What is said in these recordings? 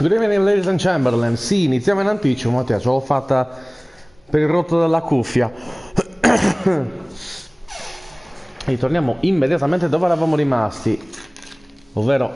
Good evening ladies and Chamberlain. Sì, iniziamo in anticipo, Mattia, ce l'ho fatta per il rotto della cuffia. e torniamo immediatamente dove eravamo rimasti, ovvero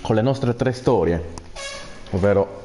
con le nostre tre storie, ovvero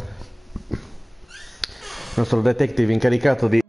il nostro detective incaricato di...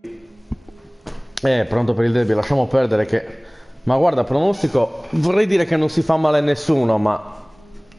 Eh, pronto per il derby, lasciamo perdere che... Ma guarda, pronostico, vorrei dire che non si fa male a nessuno, ma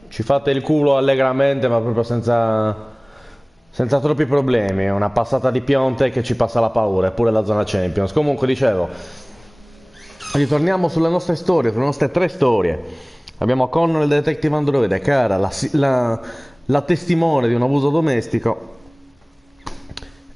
ci fate il culo allegramente, ma proprio senza, senza troppi problemi. Una passata di Pionte che ci passa la paura, eppure la zona Champions. Comunque, dicevo, ritorniamo sulle nostre storie, sulle nostre tre storie. Abbiamo Connor il detective androide, cara, la, la, la testimone di un abuso domestico.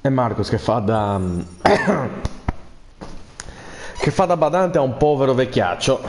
E Marcus che fa da... che fa da badante a un povero vecchiaccio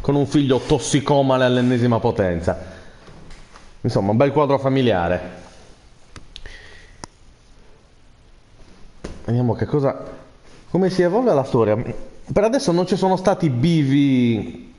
con un figlio tossicomane all'ennesima potenza. Insomma, un bel quadro familiare. Vediamo che cosa... come si evolve la storia. Per adesso non ci sono stati bivi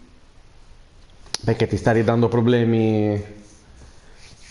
perché ti sta ridando problemi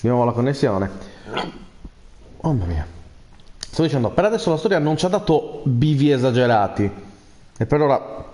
di nuovo la connessione? Oh mamma mia. Sto dicendo, per adesso la storia non ci ha dato bivi esagerati. E per ora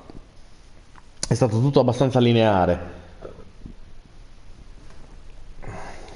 è stato tutto abbastanza lineare.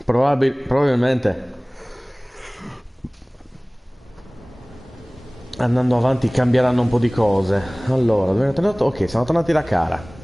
Probabil probabilmente andando avanti cambieranno un po' di cose. Allora, ok, siamo tornati da cara.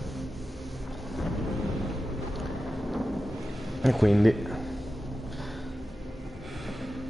e quindi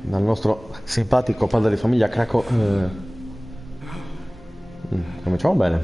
dal nostro simpatico padre di famiglia Craco eh, cominciamo bene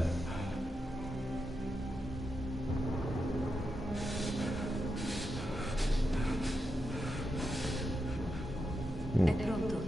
mm. È pronto?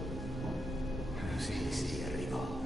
Sì, sì, arrivo.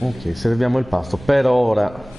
Ok, serviamo il pasto. Per ora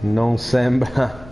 non sembra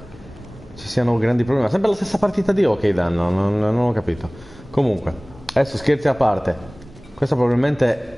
ci siano grandi problemi. Sembra la stessa partita di hockey danno, non, non ho capito. Comunque, adesso scherzi a parte. Questa probabilmente...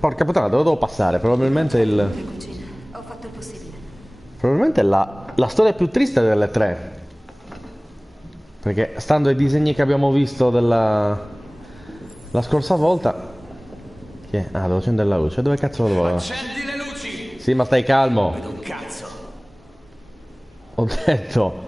Porca puttana, dove devo passare? Probabilmente il... Ho fatto il possibile. Probabilmente la, la storia più triste delle tre. Perché stando ai disegni che abbiamo visto della... La scorsa volta... Che Ah, devo accendere la luce. Dove cazzo lo devo... Accendi le luci! Sì, ma stai calmo. Vedo un cazzo. Ho detto.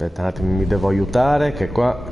Aspetta un attimo, mi devo aiutare che qua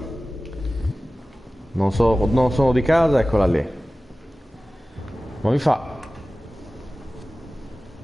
non, so, non sono di casa, eccola lì. Ma mi fa...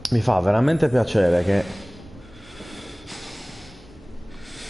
Mi fa veramente piacere che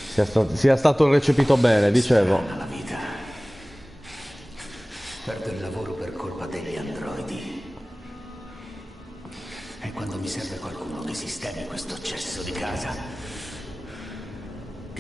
sia, sta sia stato recepito bene, dicevo.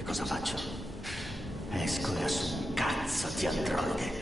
Cosa faccio? Esco e assumo un cazzo di androide.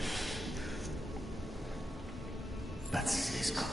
Pazzesco.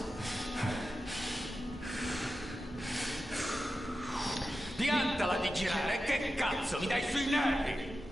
Piantala di girare, che cazzo mi dai sui nervi?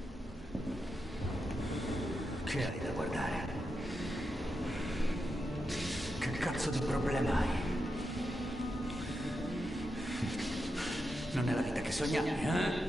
Che hai da guardare? Che cazzo di problema hai? Non è la vita che sognavi, eh?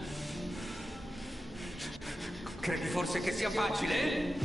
Credi forse che sia facile?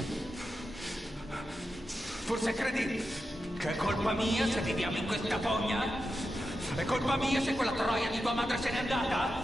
Forse credi che è colpa mia se viviamo in questa fogna? È colpa mia se quella troia di tua madre se n'è andata?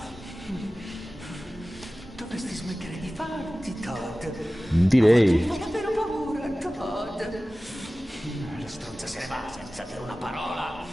Dovresti smettere di farti, Todd. Direi. Ho davvero paura, Todd. La stronza se ne va senza dire una parola.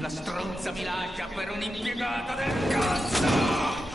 La stronza mi lascia per un'impiegata del cazzo!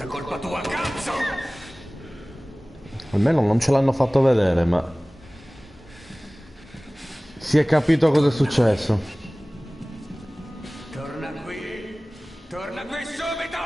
Tutta colpa tua, cazzo! Almeno non ce l'hanno fatto vedere, ma... Si è capito cosa è successo. Torna qui! Torna qui subito!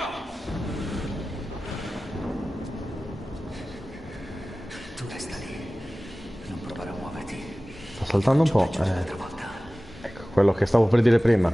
Tu resta lì. Non provare a muoverti. Sta saltando un po'. Eh. Ecco, quello che stavo per dire prima.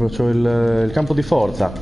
Proprio c'ho il, il campo di forza.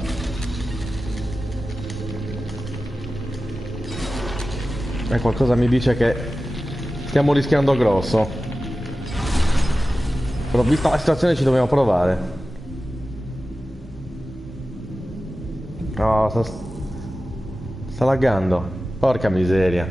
E qualcosa mi dice che stiamo rischiando grosso. Però vista la situazione ci dobbiamo provare. No, sta, sta laggando. Porca miseria.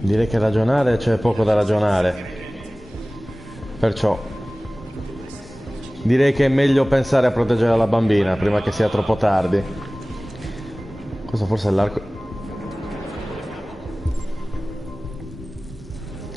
Direi che ragionare c'è poco da ragionare. Perciò direi che è meglio pensare a proteggere la bambina prima che sia troppo tardi. Questo forse è l'arco.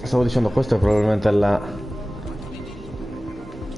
Stavo dicendo, questo è probabilmente la.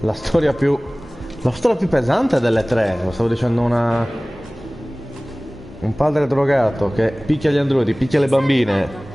La storia più. La storia più pesante delle tre. Stavo dicendo una. Un padre drogato che picchia gli androidi, picchia le bambine.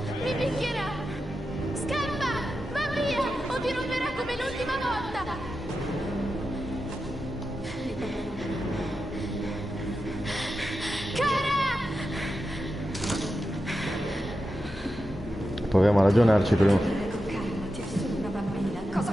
Bambina. Cosa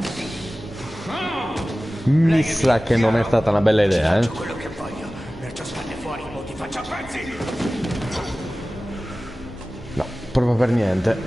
Mi sa che non è stata una bella idea, eh. No, proprio per niente. È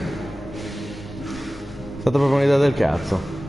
stata proprio un'idea del cazzo.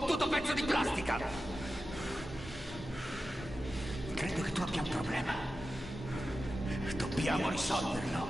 Fottuto pezzo di plastica! Credo che tu abbia un problema. Dobbiamo risolverlo.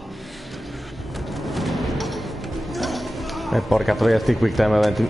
E Eh, porca troia sti quick time event.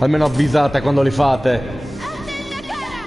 Almeno avvisate quando li fate. Attenta, cara!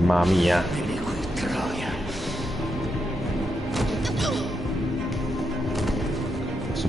Mamma mia.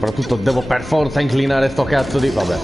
Soprattutto devo per forza inclinare sto cazzo di... Vabbè.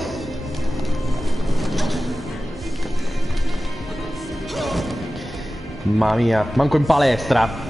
Mamma mia, manco in palestra.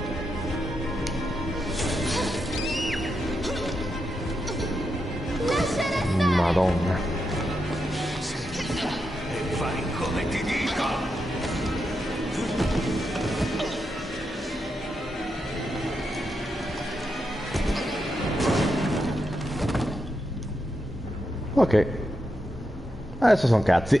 Adesso sono cazzi.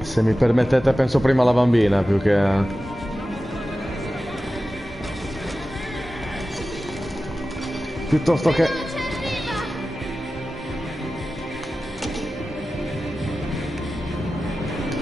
Se mi permettete penso prima alla bambina più che. Piuttosto che...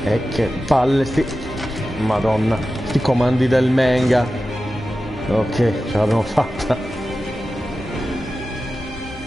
E che palle sti... Madonna. Sti comandi del manga. Ok, ce l'abbiamo fatta.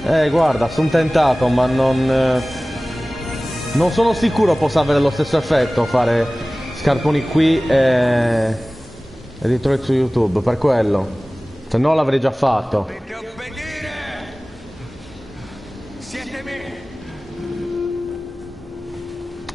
Eh, guarda, sono tentato, ma non... eh, Non sono sicuro possa avere lo stesso effetto fare scarponi qui e... e Detroit su YouTube, per quello. Se no l'avrei già fatto.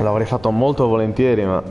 L'avrei fatto molto volentieri, ma...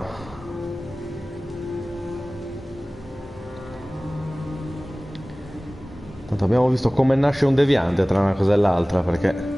Tanto abbiamo visto come nasce un deviante tra una cosa e l'altra, perché...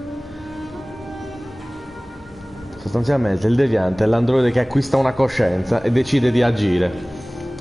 Sostanzialmente il deviante è l'androide che acquista una coscienza e decide di agire,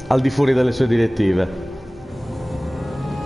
al di fuori delle sue direttive.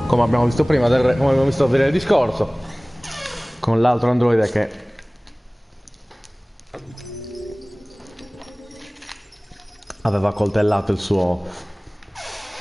Come abbiamo visto prima, del come abbiamo visto venerdì scorso, con l'altro androide che aveva coltellato il suo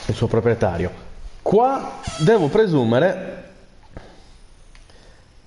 il suo proprietario. Qua devo presumere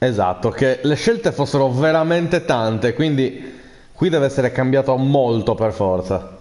Esatto, che le scelte fossero veramente tante, quindi qui deve essere cambiato molto per forza.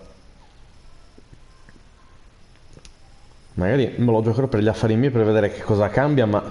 Magari me lo giocherò per gli affari miei per vedere che cosa cambia, ma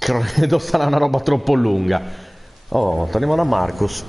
credo sarà una roba troppo lunga. Oh, torniamo da Marcus.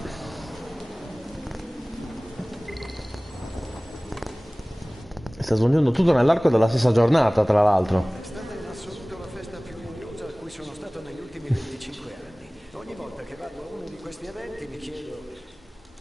Sta svolgendo tutto nell'arco della stessa giornata, tra l'altro. È stata in assoluto la festa più noiosa a cui sono stato negli ultimi 25 anni. Ogni volta che vado a uno di questi eventi mi chiedo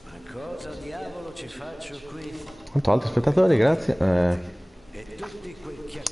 ma cosa diavolo ci faccio qui? Quanto altri spettatori, grazie. Eh,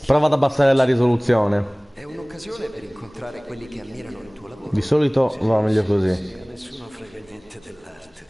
prova ad abbassare la risoluzione. È un'occasione per incontrare quelli che ammirano il tuo lavoro. Di solito va meglio così. Nessuno frega niente dell'arte.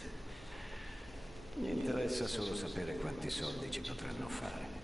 Mi interessa solo sapere quanti soldi ci potranno fare.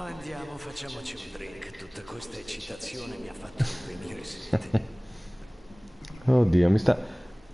Ma andiamo, facciamoci un drink. Tutta questa eccitazione mi ha fatto venire sete. Oddio, mi sta.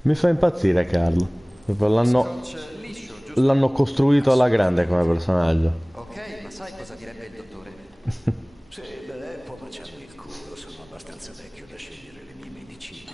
Mi fa impazzire Carl. L'hanno. L'hanno costruito alla grande come personaggio. Ok, ma sai cosa direbbe il dottore? Sì, beh, può baciarmi il culo. Sono abbastanza vecchio da scegliere le mie medicine.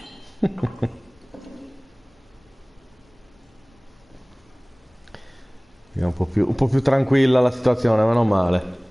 È un po' più, un po' più tranquilla la situazione, meno male.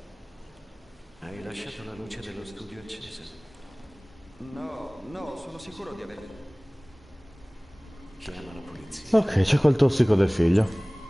Hai lasciato la luce dello studio accesa. No, no, sono sicuro di aver... Chiama la polizia. Ok, c'è quel tossico del figlio.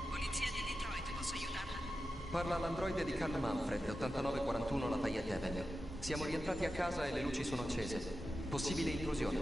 Polizia di Detroit, posso aiutarla? Parla l'androide di Carl Manfred, 8941 Lafayette Avenue. Siamo rientrati a casa e le luci sono accese. Possibile intrusione.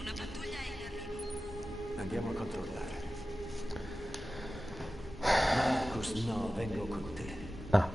Una pattuglia è in arrivo. Andiamo a controllare. Marcus, no, vengo con te. Ah.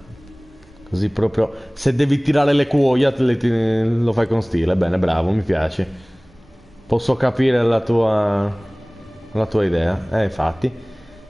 Così proprio. Se devi tirare le cuoia le ti- lo fai con stile. Bene, bravo, mi piace. Posso capire la tua. La tua idea. Eh, infatti.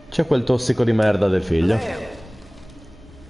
C'è quel tossico di merda del figlio.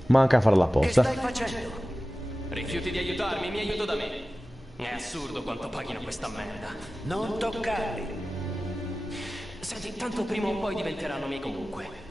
Manca a fare la Che stai facendo? Rifiuti di aiutarmi, mi aiuto da me. È assurdo quanto paghino questa merda. Non toccarli. Senti, tanto prima o poi diventeranno miei comunque.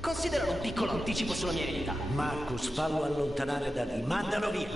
Consideralo un piccolo anticipo sulla mia eredità. Marcus, fallo allontanare da lì. Mandalo via.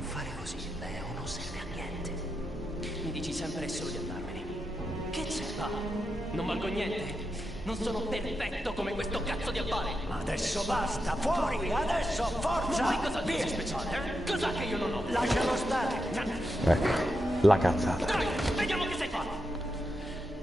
Non fare così, Leo, non serve a niente. Mi dici sempre solo di andarmene. Che c'è, va? Non valgo niente. Non sono perfetto come questo cazzo di affare. Adesso basta, fuori, adesso, Ma forza! cosa dici speciale, eh? Cos'ha che io non ho? Lascialo stare! Ecco. La cazzata. Dai, vediamo che sai fare.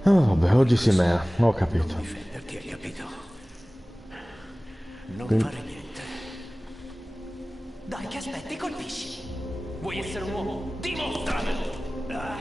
Oh, vabbè, oggi si mea. Ho capito. Difenderti, hai capito? Non Quindi- fare niente. Dai, che aspetti, colpisci. Vuoi essere un uomo? Dimostramelo. Ah,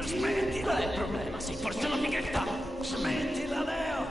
smettila! Qual è il problema? Sei forse una fighetta? Smettila, Leo!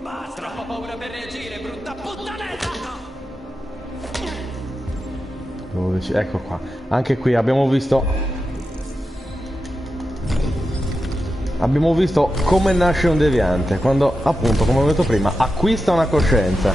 Basta! Troppa paura per reagire, brutta puttanella! 12, ecco qua. Anche qui abbiamo visto. Abbiamo visto come nasce un deviante. Quando, appunto, come ho detto prima, acquista una coscienza.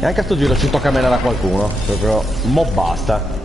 E anche a sto giro ci tocca menare a qualcuno. Proprio. Mo basta.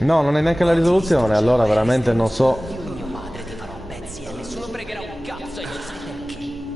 No, non è neanche la risoluzione. Allora veramente non so. E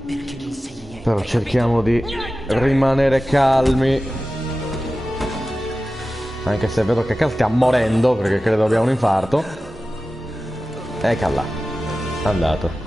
e e. Però cerchiamo di rimanere calmi. Anche se vedo che Cal stia morendo, perché credo abbia un infarto. Ecco là. Andato.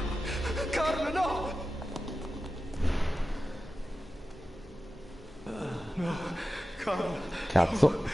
Cazzo.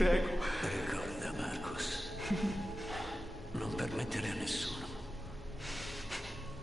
Prego. Ricorda, Marcus. Non permettere a nessuno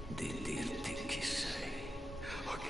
di dirti chi sei. Ok.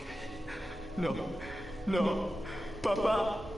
No, no, papà.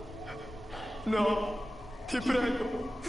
No, ti prego.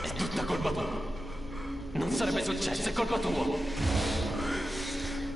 È tutta colpa tua. Non sarebbe successo, è colpa tua.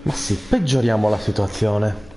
Ma sì, peggioriamo la situazione.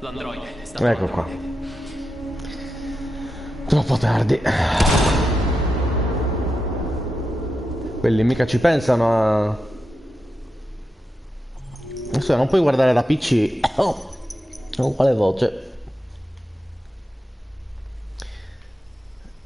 L'androide sta Ecco qua. Troppo tardi. Quelli mica ci pensano a... Adesso non puoi guardare da PC. Oh, oh, quale voce?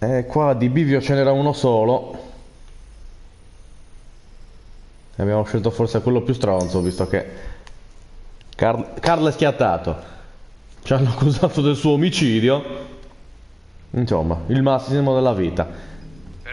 E qua di bivio ce n'era uno solo. Abbiamo scelto forse quello più stronzo, visto che Carl, Carl è schiattato. Ci hanno accusato del suo omicidio. Insomma, il massimo della vita.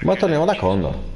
Ma torniamo da Condor.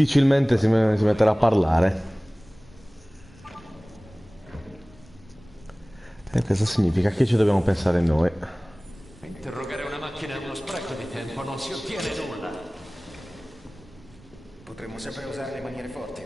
Difficilmente si, si metterà a parlare. E cosa significa? Che ci dobbiamo pensare noi? Interrogare una macchina è uno spreco di tempo, non si ottiene nulla. Potremmo sempre usarle in maniere forti.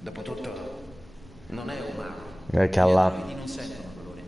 Dopotutto, non è umano. Eh, che alla... Quindi non sentono dolore.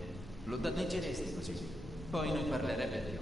Lo danneggeresti così. Poi non parlerebbe più.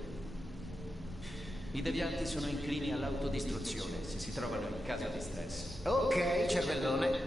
I devianti sono inclini all'autodistruzione se si trovano in caso di stress. Ok, cervellone.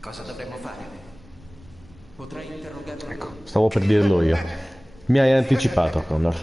Cosa dovremmo fare? Potrai interrogarlo Ecco, stavo per dirlo io. Mi hai anticipato, Connor.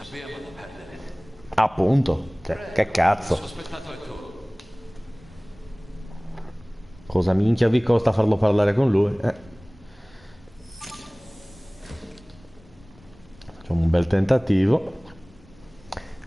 Abbiamo da perdere? Appunto. Cioè, che cazzo. Cosa minchia vi costa farlo parlare con lui? Eh. Facciamo un bel tentativo.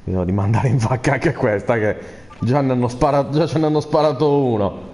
Vediamo di mandare in vacca anche questa che già ne hanno ne hanno sparato uno.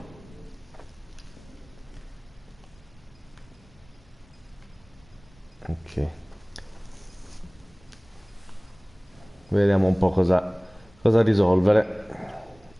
Vediamo un po' cosa, cosa risolvere.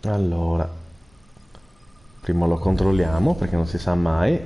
Allora. Prima lo controlliamo perché non si sa mai.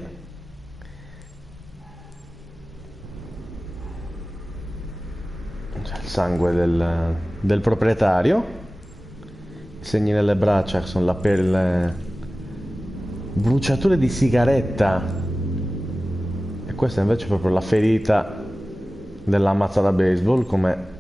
C'è il sangue del, del proprietario. I segni nelle braccia sono la pelle. Bruciature di sigaretta. E questa invece è proprio la ferita della mazza da baseball come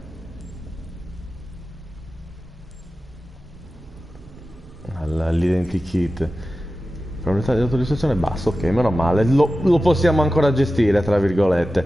all'identikit probabilità di autorizzazione bassa ok meno male. Lo, lo possiamo ancora gestire tra virgolette.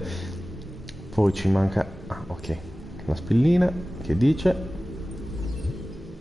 Poi ci manca ah ok la spillina che dice?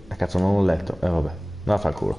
Ah cazzo non ho letto eh vabbè no fa il culo.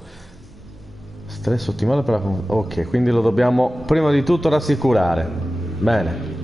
Stress ottimale per la ok quindi lo dobbiamo prima di tutto rassicurare. Bene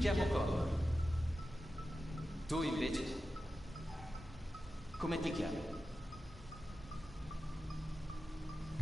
chiamo Connor. Tu invece? Come ti chiami?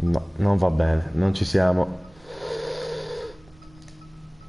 no non va bene non ci siamo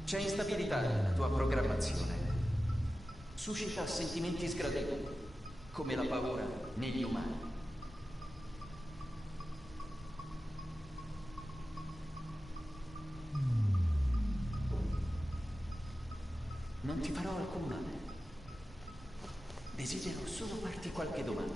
C'è instabilità nella tua programmazione. Suscita sentimenti sgradevoli, come la paura negli umani. Non ti farò alcun male. Desidero solo farti qualche domanda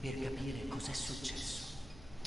per capire cos'è successo.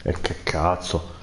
e che cazzo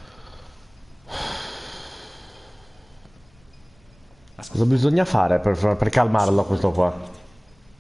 Cosa bisogna fare per, per calmarlo questo qua?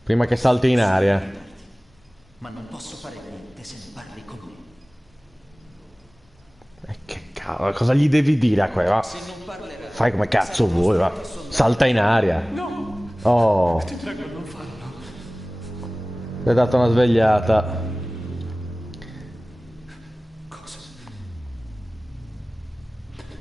Prima che salti in aria. Ma non posso fare niente se ne parli con lui. E che cazzo, cosa gli devi dire a quello? Se non parlerà, Fai come cazzo vuoi, va. Salta in aria. Oh. Ti prego, non farlo. Ti hai dato una svegliata. Cosa?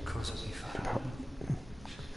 Cosa mi farà?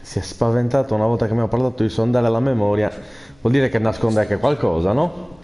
Si è spaventato una volta che abbiamo parlato di sondare la memoria. Vuol dire che nasconde anche qualcosa, no?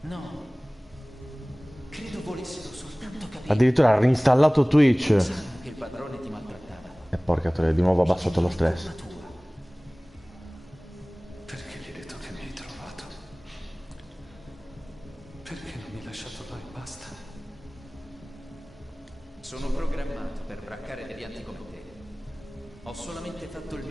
no. Credo volessero soltanto capire Addirittura ha reinstallato Twitch. che il padrone ti maltrattava. E porca troia, di nuovo ha abbassato lo stress.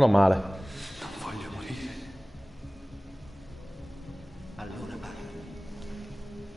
Meno male. Non voglio morire. Allora.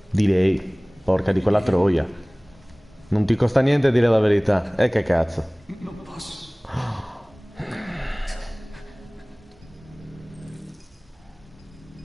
Direi. Porca di quella troia. Non ti costa niente dire la verità. E che cazzo. Non posso.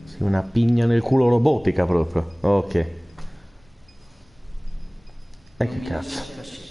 Sei una pigna nel culo robotica proprio. Ok. E che cazzo.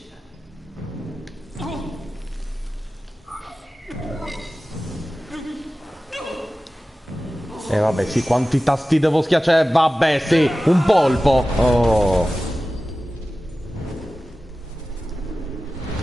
E vabbè, sì, quanti tasti devo schiacciare? Vabbè, sì, un polpo. Oh.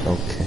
Ok.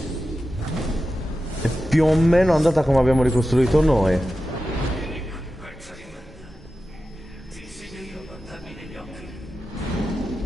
È più o meno andata come abbiamo ricostruito noi.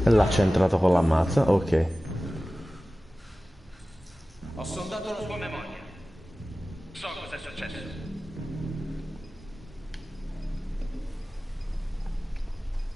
E l'ha centrato con la mazza, ok. Ho sondato la sua memoria. So cosa è successo.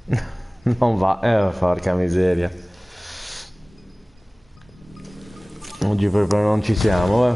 Non va, eh, porca miseria. Oggi proprio non ci siamo, eh.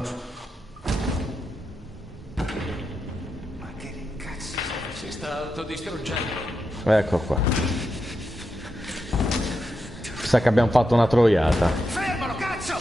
Ma che cazzo? Si sta autodistruggendo. Ecco qua. Sa che abbiamo fatto una troiata. Fermalo, cazzo!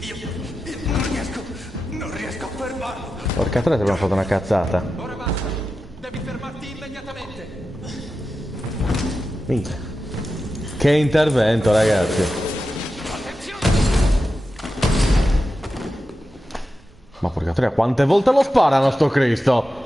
Io, io non riesco, non riesco a fermarlo. Porca troia, abbiamo fatto una cazzata. Ora basta. Devi fermarti immediatamente. Minchia. Che intervento, ragazzi. Ma porca troia, quante volte lo sparano sto Cristo?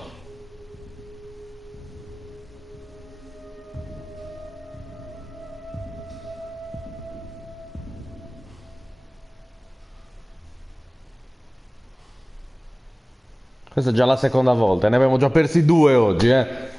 Questa è già la seconda volta, ne abbiamo già persi due oggi, eh.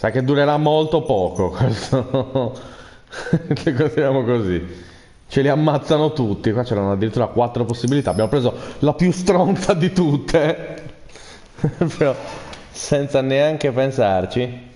Sa che durerà molto poco questo. che consideriamo così. Ce li ammazzano tutti. Qua c'erano addirittura quattro possibilità. Abbiamo preso la più stronza di tutte. Però senza neanche pensarci.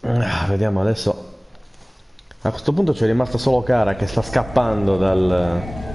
Ah, vediamo adesso. A questo punto c'è rimasta solo Cara che sta scappando dal.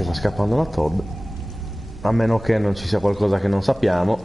Che sta scappando da Todd. A meno che non ci sia qualcosa che non sappiamo.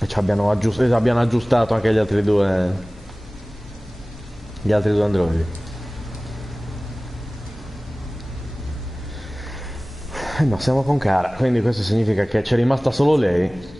E ci abbiano, aggiust- abbiano aggiustato anche gli altri due. Gli altri due androidi. Eh no, siamo con Cara, quindi questo significa che c'è rimasta solo lei.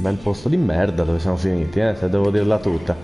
Bel posto di merda dove siamo finiti, eh, se devo dirla tutta.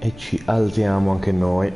E ci alziamo anche noi.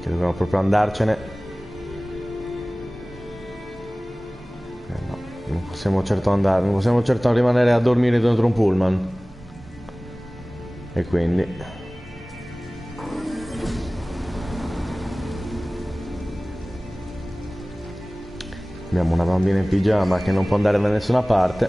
Che dobbiamo proprio andarcene. Non possiamo certo andare, non possiamo certo rimanere a dormire dentro un pullman. E quindi... Abbiamo una bambina in pigiama che non può andare da nessuna parte.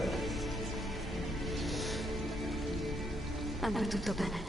Andrà tutto bene.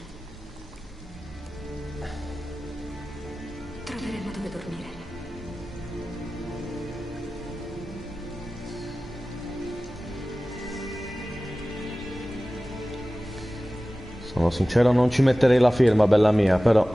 Sono sincero, non ci metterei la firma, bella mia, però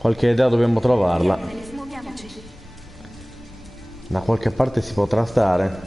qualche idea dobbiamo trovarla. Da qualche parte si potrà stare.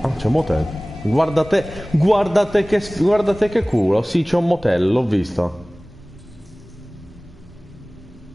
Ah, c'è un motel. Guardate, guardate che, guardate che culo. Sì, c'è un motel, l'ho visto.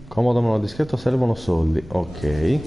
Comodo ma discreto, servono soldi. Ok.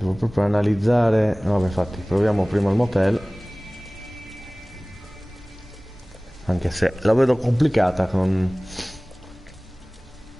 Devo proprio analizzare... No, beh, infatti, proviamo prima il motel. Anche se la vedo complicata con...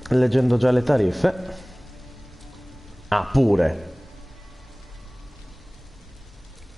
Leggendo già le tariffe. Ah, pure.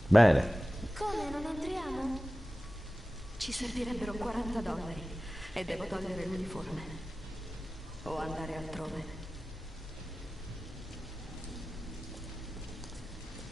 Bene. Come non entriamo? Ci servirebbero 40 dollari e devo togliere l'uniforme. O andare altrove.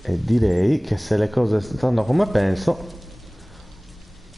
E direi che se le cose stanno come penso,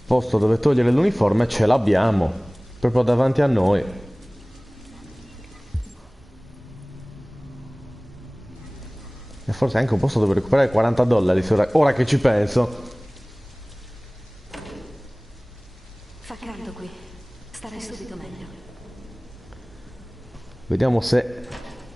posto dove togliere l'uniforme ce l'abbiamo, proprio davanti a noi. E forse anche un posto dove recuperare 40 dollari, ora, ora che ci penso. Fa caldo qui. Starei subito meglio. Vediamo se...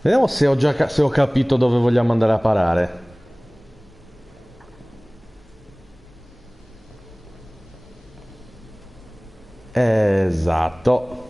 Vediamo se ho già se ho capito dove vogliamo andare a parare. Esatto.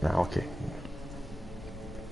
Ah, ok.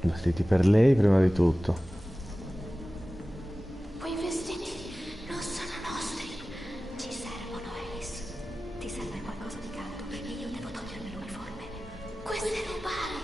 Vestiti per lei prima di tutto. Quei vestiti non sono nostri. Ci servono, Alice. Ti serve qualcosa di caldo e io devo togliermi l'uniforme. Questo è rubare.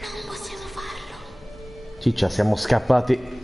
Non possiamo farlo. Ciccia, siamo scappati.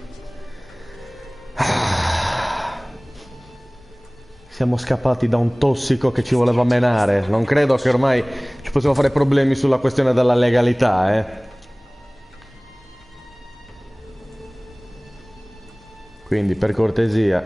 Siamo scappati da un tossico che ci voleva menare. Non credo che ormai ci possiamo fare problemi sulla questione della legalità, eh. Quindi, per cortesia.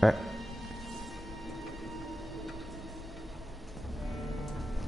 Eh.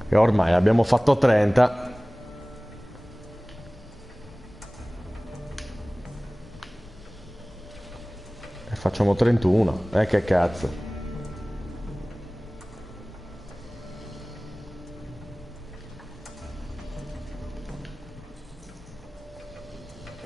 E ormai abbiamo fatto 30. Facciamo 31. Eh che cazzo.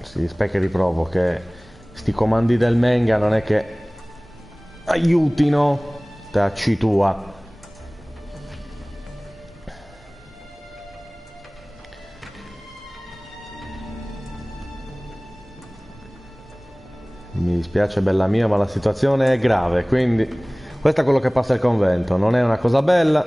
Si specchia e riprovo che sti comandi del Menga non è che aiutino. Tacci tua. Mi dispiace bella mia, ma la situazione è grave, quindi questo è quello che passa al convento. Non è una cosa bella,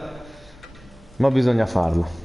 ma bisogna farlo.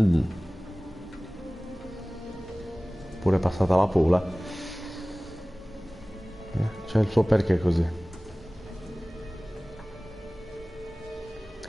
Mm. Pure passata la pola. Eh, C'è il suo perché così.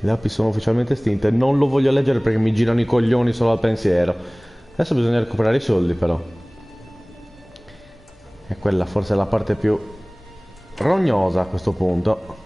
Le api sono ufficialmente estinte. Non lo voglio leggere perché mi girano i coglioni solo al pensiero. Adesso bisogna recuperare i soldi però. E quella forse è la parte più rognosa a questo punto.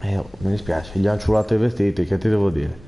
Eh, oh, mi dispiace, gli hanno ciulato i vestiti, che ti devo dire?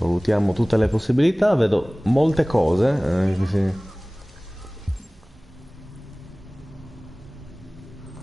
Valutiamo tutte le possibilità, vedo molte cose. eh, si-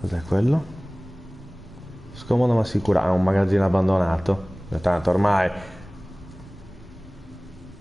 Cos'è quello? Scomodo ma sicuro. Ah, un magazzino abbandonato. E Tanto ormai.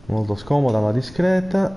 Molto scomoda ma discreta.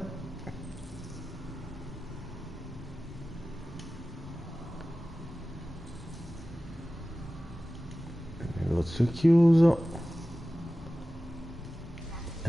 Negozio chiuso.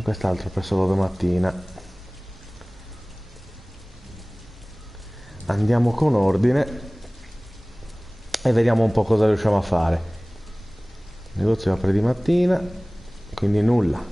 E quest'altro presso la domattina. Andiamo con ordine e vediamo un po' cosa riusciamo a fare. Il negozio apre di mattina, quindi nulla.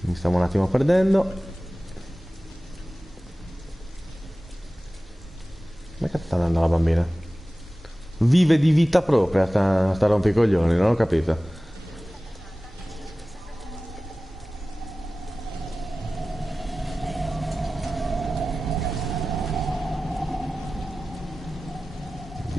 Mi stiamo un attimo perdendo. Ma che sta andando la bambina? Vive di vita propria, sta, sta rompicoglioni, non ho capito.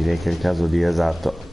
Direi che è il caso di esatto.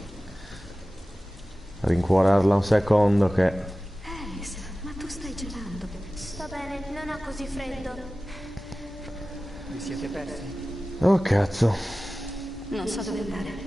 Rincuorarla un secondo che... Alice, ma tu stai gelando. Va bene, non ho così freddo. Vi siete persi? Oh cazzo. Non so dove andare.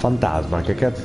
Fantasma, che cazzo?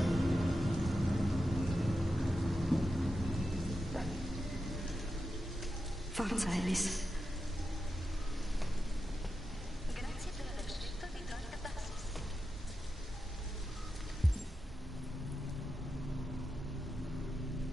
Forza, Alice.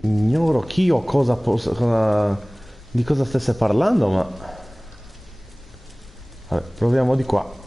Ignoro chi o cosa, possa- cosa- di cosa stesse parlando, ma... Vabbè, proviamo di qua.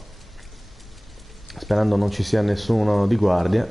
Sperando non ci sia nessuno di guardia.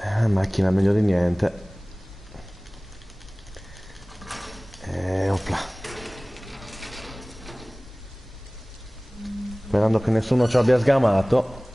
Eh, macchina meglio di niente. E opla. Sperando che nessuno ci abbia sgamato.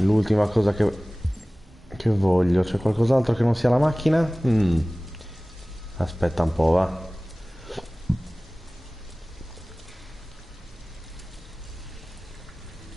L'ultima cosa che, che voglio, c'è qualcos'altro che non sia la macchina? Mm. Aspetta un po', va.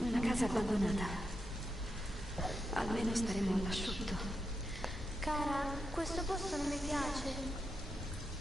Una casa abbandonata. Almeno staremo all'asciutto. Cara, questo posto non mi piace.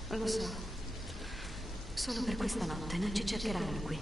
Lo so. Solo per questa notte non ci cercheranno qui.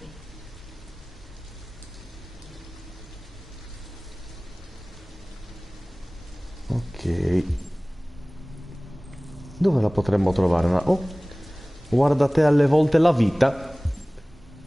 Ok. Dove la potremmo trovare? Una- Oh, guardate alle volte la vita.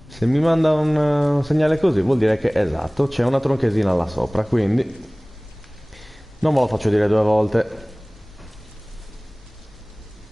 Se mi manda un, eh, un segnale così vuol dire che esatto, c'è una tronchesina là sopra, quindi non me lo faccio dire due volte.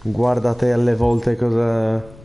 Guardate alle volte cosa...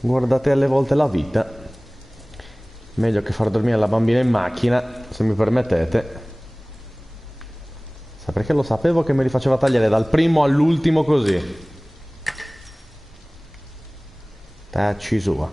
Guardate alle volte la vita. Meglio che far dormire la bambina in macchina, se mi permettete. Perché lo sapevo che me li faceva tagliare dal primo all'ultimo così. Tacci sua.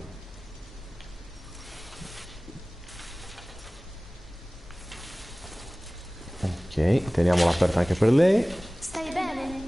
Ok, teniamola aperta anche per lei. Stai bene?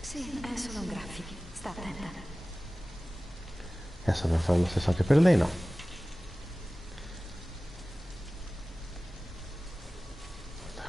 Sì, è solo un graffio. Sta attenta. Adesso devo fare lo stesso anche per lei, no?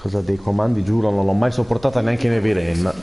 Cosa dei comandi, giuro, non l'ho mai sopportata neanche in Heavy ma-.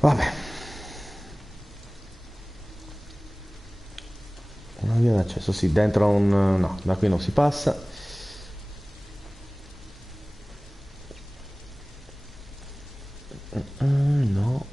Vabbè. Una via d'accesso, sì, dentro un... no, da qui non si passa. Mm, no.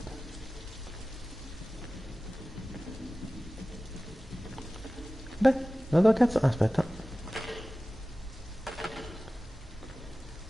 Beh, da dove cazzo? Aspetta.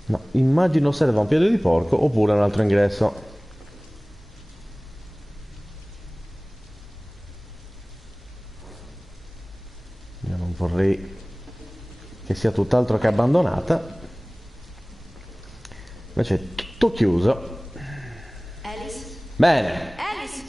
No, immagino serva un piede di porco oppure un altro ingresso. Io non vorrei che sia tutt'altro che abbandonata. Invece è tutto chiuso. Alice? Bene, Alice!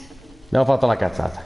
abbiamo fatto la cazzata.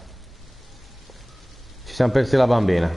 Ci siamo persi la bambina.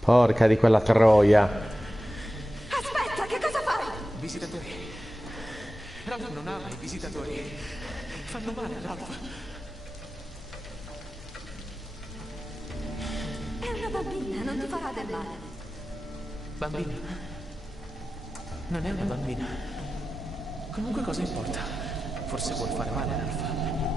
Porca di quella troia.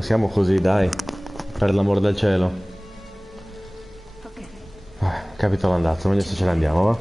non siamo così, dai. Per l'amor del cielo. Ok. Ah, Capito l'andazzo, meglio se ce ne andiamo, va?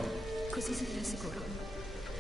Così sei al sicuro.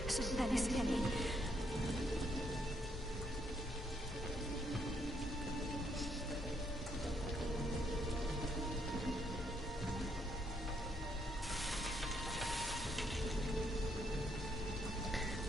Sono Dennis Kenny.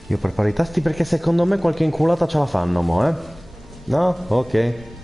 Io preparo i tasti perché secondo me qualche inculata ce la fanno, mo, eh? No? Ok.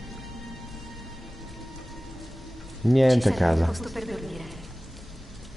Niente un casa.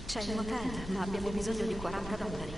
C'è il motel, ma abbiamo bisogno di 40 dollari.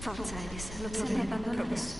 Forza, Alice, lo abbandonato adesso.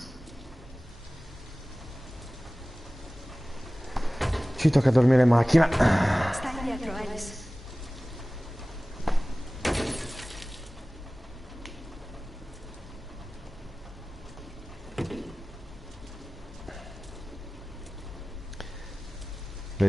Ci tocca dormire in macchina. Stai dietro, Alice.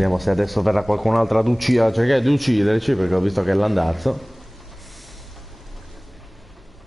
Vediamo se adesso verrà qualcun'altra ad uccidere, a cercare di ucciderci, perché ho visto che è l'andazzo.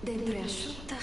Dentro è asciutta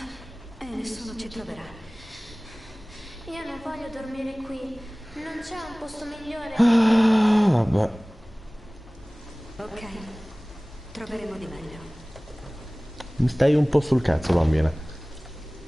e nessuno ci troverà. Io non voglio dormire qui. Non c'è un posto migliore. Ah, vabbè. Ok, troveremo di meglio. Mi stai un po' sul cazzo, bambina.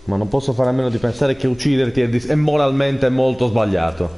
Ma non posso fare a meno di pensare che ucciderti è, è moralmente molto sbagliato.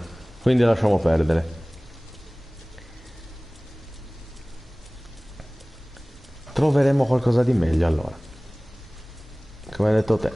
Quindi lasciamo perdere. Troveremo qualcosa di meglio allora. Come hai detto te.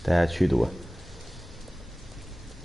Te C2.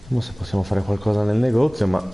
Vediamo se possiamo fare qualcosa nel negozio, ma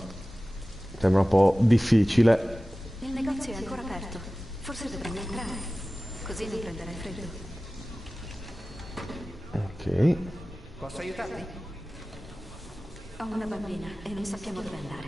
sembra un po' difficile. Il negozio è ancora aperto. Forse dovremmo entrare. Così non prenderai freddo. Ok. Posso aiutarti? Ho una bambina e non sappiamo dove andare.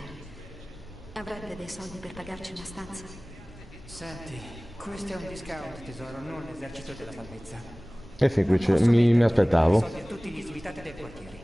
Avrebbe dei soldi per pagarci una stanza? Senti, questo è un discount, tesoro, non l'esercito della salvezza. E fin qui mi, mi aspettavo. Quartiere.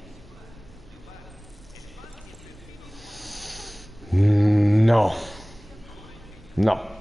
No. No.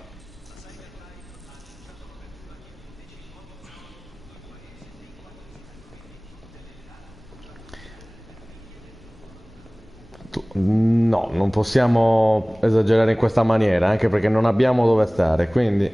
No, non possiamo esagerare in questa maniera, anche perché non abbiamo dove stare, quindi...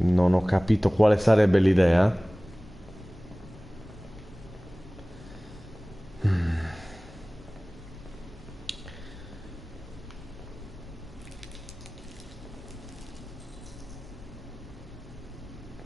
Non ho capito quale sarebbe l'idea. Mm.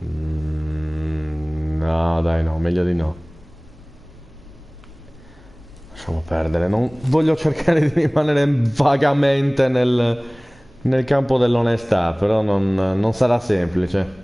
Mm, No, dai, no, meglio di no. Lasciamo perdere. Non voglio cercare di rimanere vagamente nel, nel campo dell'onestà, però non, non sarà semplice.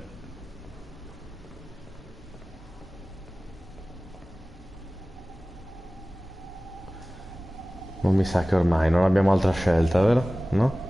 Non mi sa che ormai non abbiamo altra scelta, vero? No?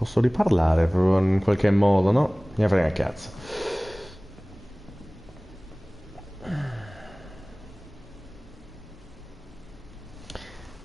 Posso riparlare in qualche modo, no? Mi frega cazzo.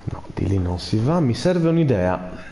No, di lì non si va, mi serve un'idea.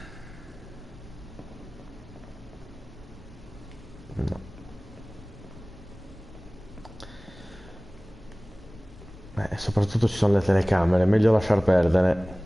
No. Eh, soprattutto ci sono le telecamere, meglio lasciar perdere.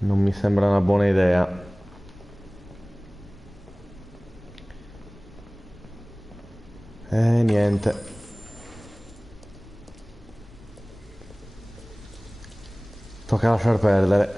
Non mi sembra una buona idea. Eh, niente. Tocca lasciar perdere.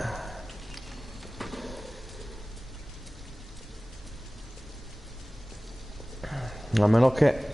A meno che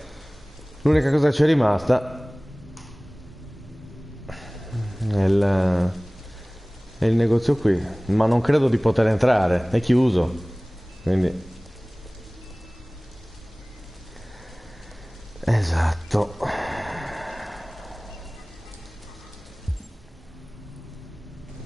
l'unica cosa che ci è rimasta è il, è il negozio qui, ma non credo di poter entrare, è chiuso. Quindi Esatto.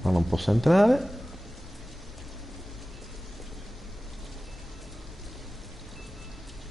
Ma non posso entrare.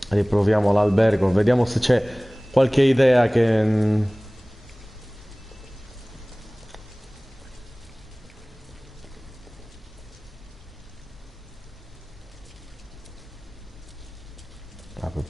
Riproviamo l'albergo, vediamo se c'è qualche idea che...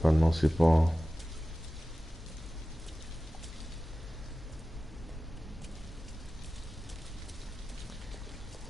proprio non si può...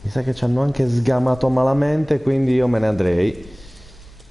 Mi sa che ci hanno anche sgamato malamente, quindi io me ne andrei.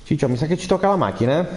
Ciccio, mi sa che ci tocca la macchina, eh?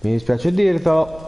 Mi dispiace dirtelo.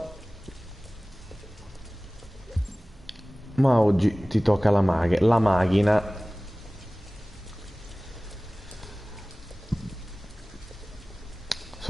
Ma oggi ti tocca la, maghe, la macchina.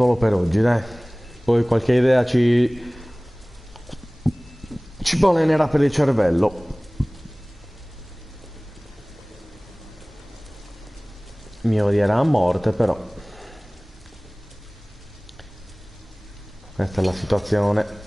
Solo per oggi, dai. Poi qualche idea ci... ci balenerà per il cervello. Mi odierà a morte, però. Questa è la situazione.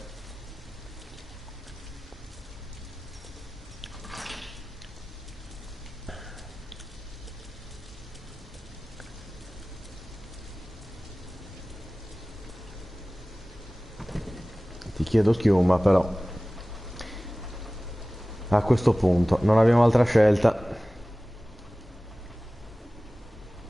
Ti chiedo schiuma, però. A questo punto non abbiamo altra scelta.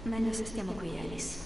Meglio se stiamo qui, Alice.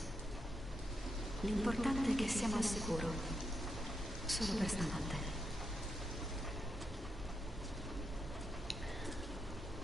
L'importante è che siamo al sicuro. Solo per stanotte.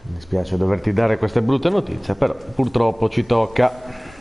Mi spiace doverti dare queste brutte notizie, però purtroppo ci tocca.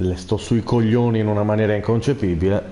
Le sto sui coglioni in una maniera inconcepibile.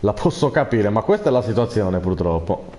La posso capire, ma questa è la situazione purtroppo.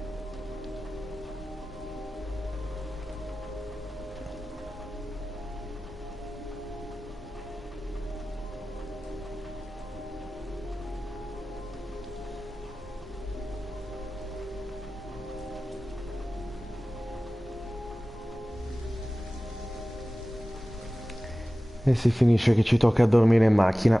Si finisce che ci tocca dormire in macchina.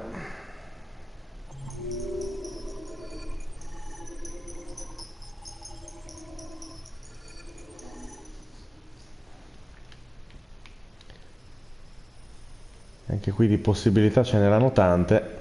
Anche qui di possibilità ce n'erano tante.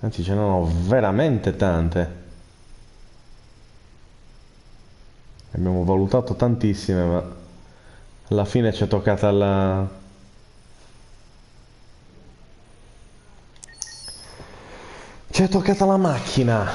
Anzi, ce n'erano veramente tante. Abbiamo valutato tantissime, ma alla fine ci è toccata la... Ci è toccata la macchina.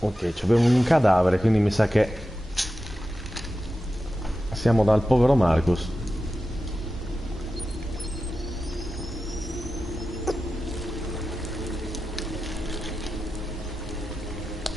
Ok, abbiamo un cadavere, quindi mi sa che siamo dal povero Marcus.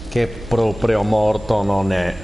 Che proprio morto non è.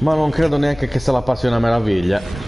Ma non credo neanche che se la passi una meraviglia.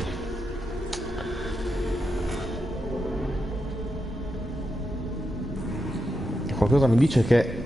Qualcosa mi dice che...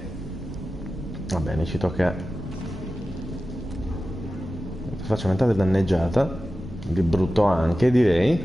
Va bene, ci tocca... Faccia mentale danneggiata. Di brutto anche, direi.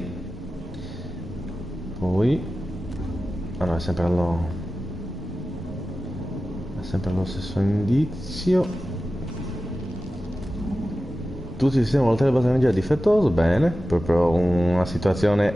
Poi... Ah no, è sempre allo... È sempre lo stesso indizio. Tutti i sistemi voltati a base di energia difettoso, bene. Proprio una situazione...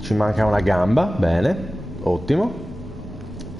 Ci manca una gamba, bene. Ottimo.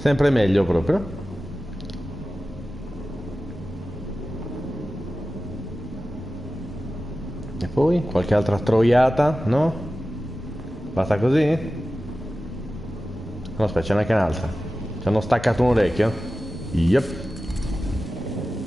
Sempre meglio proprio. E poi qualche altra troiata, no? Basta così? No, aspetta, c'è anche un'altra. Ci hanno staccato un orecchio? Yep.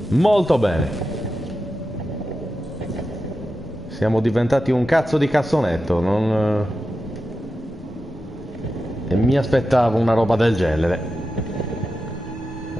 Molto bene. Siamo diventati un cazzo di cassonetto, non... E mi aspettavo una roba del genere.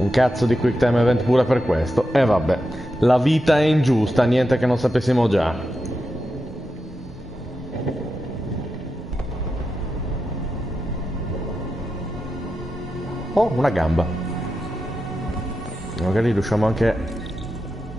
Cazzo di quick time event pure per questo. E vabbè. La vita è ingiusta, niente che non sapessimo già. Oh, una gamba. Magari riusciamo anche...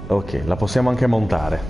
Ok, la possiamo anche montare.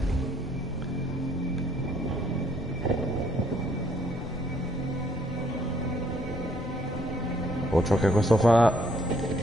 O ciò che questo fa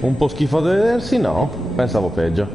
un po' schifo da vedersi? No, pensavo peggio.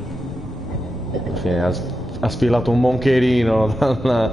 Fine ha, ha spilato un moncherino dalla...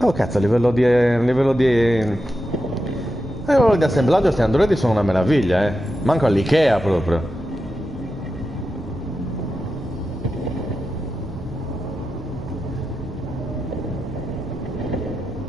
Oh cazzo, a livello di... a livello di... a livello di assemblaggio questi androidi sono una meraviglia, eh. Manco all'Ikea proprio.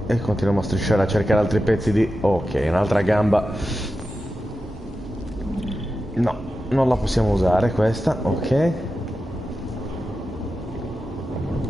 E continuiamo a strisciare a cercare altri pezzi di... Ok, un'altra gamba. No, non la possiamo usare questa, ok.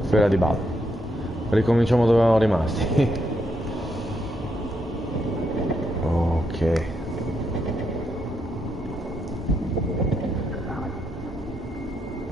Fiera di ballo. Ricominciamo dove eravamo rimasti. ok.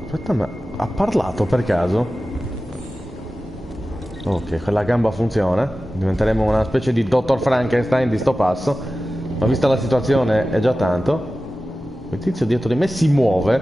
Aspetta, ma ha parlato per caso? Ok, quella gamba funziona. Diventeremo una specie di Dottor Frankenstein di sto passo. Ma vista la situazione è già tanto. Il tizio dietro di me si muove.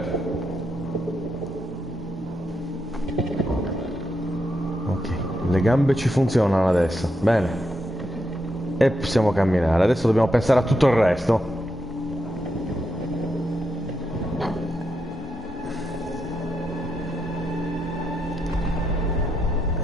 Ok, le gambe ci funzionano adesso. Bene. E possiamo camminare. Adesso dobbiamo pensare a tutto il resto.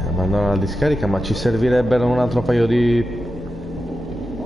Abbandona la discarica, ma ci servirebbero un altro paio di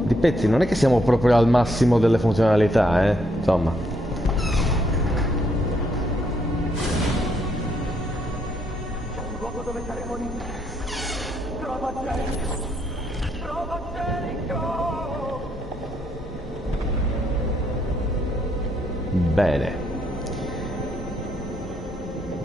di pezzi. Non è che siamo proprio al massimo delle funzionalità, eh. Insomma. Bene.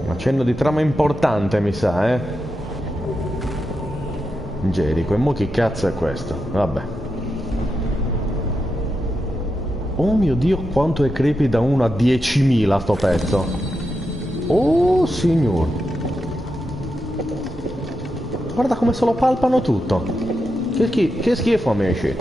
Un accenno di trama importante, mi sa, eh. Jericho, e mo che cazzo è questo? Vabbè. Oh mio dio, quanto è creepy da 1 a 10.000 sto pezzo. Oh signor. Guarda come se lo palpano tutto. Che, schi che schifo, amici.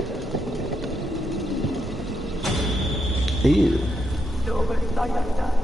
Io.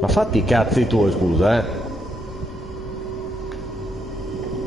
Ma fatti i cazzi tuoi, scusa, eh.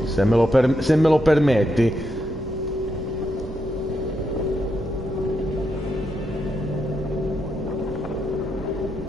Se me lo, per se me lo permetti.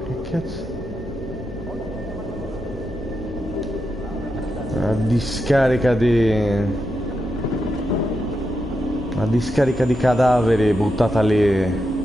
Che cazzo? Una discarica di... Una discarica di cadaveri buttata lì.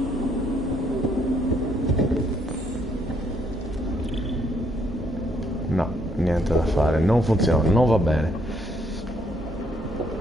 No, niente da fare, non funziona, non va bene.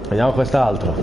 Vediamo quest'altro.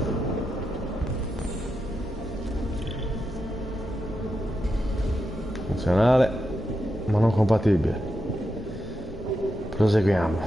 Funzionale, ma non compatibile. Proseguiamo.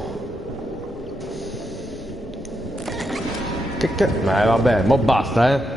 Che che... Eh vabbè, mo basta, eh.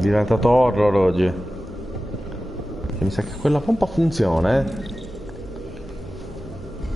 Diventato horror oggi. E mi sa che quella pompa funziona, eh.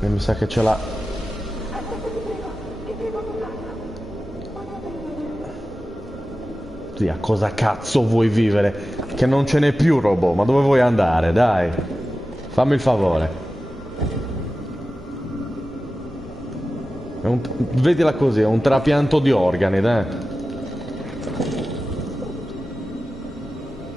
E mi sa che ce l'ha. Sì, a cosa cazzo vuoi vivere? Che non ce n'è più robot, ma dove vuoi andare? Dai. Fammi il favore. Un, vedila così, è un trapianto di organi, dai.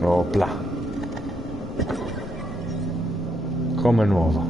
Opla. Come nuovo.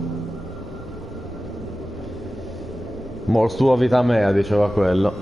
Mors tua vita mea, diceva quello.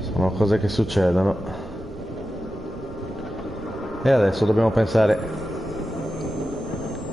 Sono cose che succedono. E adesso dobbiamo pensare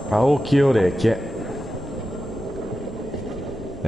a occhi e orecchie.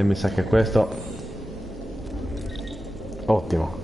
E mi sa che questo... Ottimo.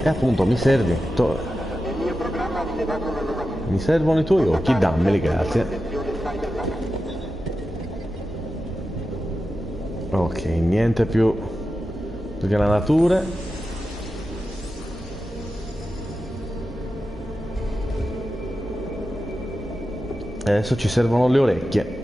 E appunto mi servi. To- mi servono i tuoi occhi, dammeli, grazie. Ok, niente più sgranature. Adesso ci servono le orecchie.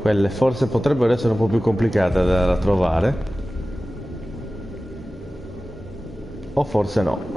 Quelle forse potrebbero essere un po' più complicate da, trovare. O forse. No.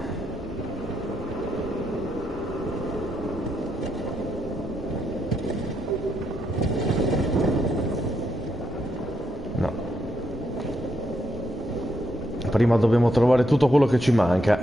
Dobbiamo trovare tutto quello che ci manca.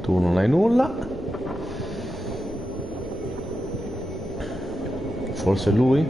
Tu non hai nulla. Forse lui?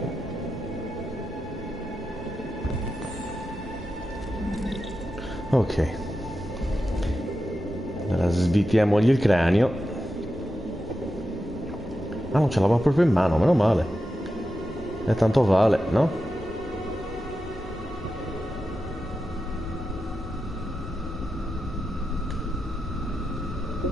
Ok. Allora svitiamogli il cranio. Ah, non ce l'aveva proprio in mano, meno male. E tanto vale, no?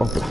Opla.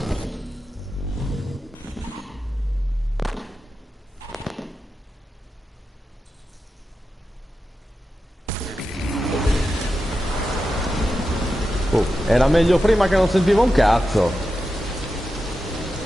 Oh, era meglio prima che non sentivo un cazzo.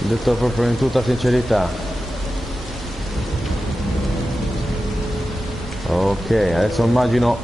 Detto proprio in tutta sincerità. Ok, adesso immagino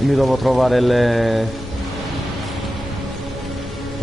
mi devo trovare le...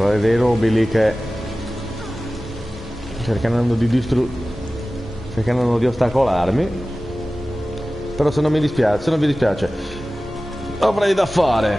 trovare dei robi lì che cercando di distruggere cercando di ostacolarmi però se non mi dispiace se non vi dispiace avrei da fare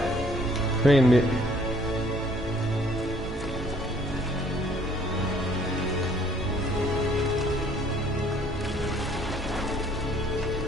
quindi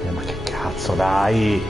Eh, ma che cazzo, dai!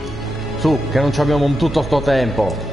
Su, che non ci abbiamo tutto sto tempo!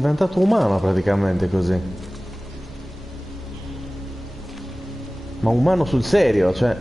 Diventato umano praticamente così. Ma umano sul serio, cioè...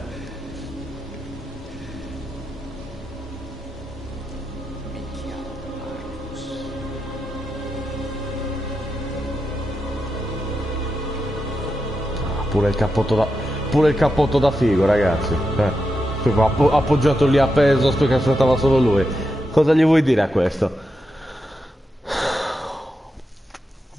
Pure il cappotto da... Pure il cappotto da figo, ragazzi. Eh. App- appoggiato lì a peso, sto che aspettava solo lui. Cosa gli vuoi dire a questo?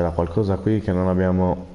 C'era qualcosa qui che non abbiamo...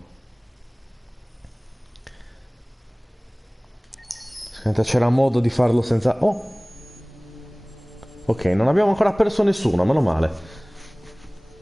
C'era modo di farlo senza... Oh! Ok, non abbiamo ancora perso nessuno, meno male.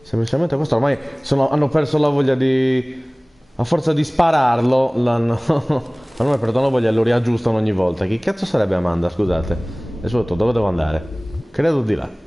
Semplicemente questo ormai sono- hanno perso la voglia di... A forza di spararlo, l'hanno... Allora perdono voglia e lo riaggiustano ogni volta. Chi cazzo sarebbe Amanda, scusate? E soprattutto, dove devo andare? Credo di là.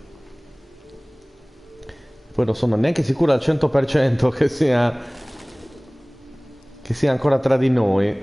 Poi non sono neanche sicuro al 100% che sia che sia ancora tra di noi.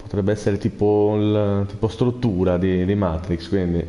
Potrebbe essere tipo, il, tipo struttura di, di Matrix, quindi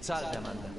Salve Amanda.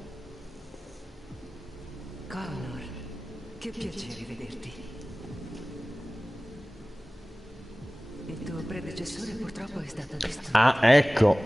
Connor, che piacere vederti. Il tuo predecessore purtroppo è stato distrutto. Ah, ecco.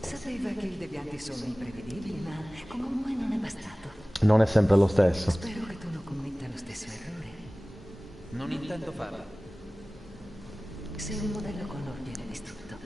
Sapeva che i devianti sono imprevedibili, ma comunque non è bastato. Non è sempre lo stesso. Spero che tu non commetta lo stesso errore. Non intendo farlo. Se un modello Connor viene distrutto,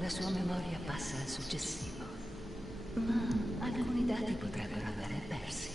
la sua memoria passa al successivo. Ma alcuni dati potrebbero andare persi.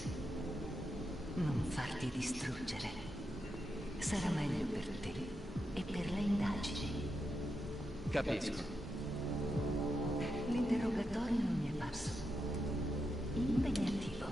Non farti distruggere. Sarà meglio per te e per le indagini. Capisco. L'interrogatorio non mi è parso impegnativo.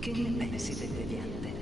Che ne pensi del deviante?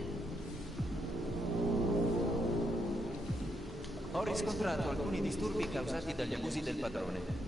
Ho riscontrato alcuni disturbi causati dagli abusi del padrone.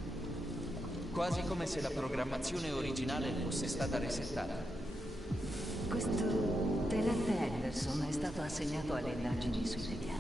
Quasi come se la programmazione originale fosse stata resettata. Questo tenente Henderson è stato assegnato alle indagini sui devianti.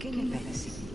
Che ne pensi di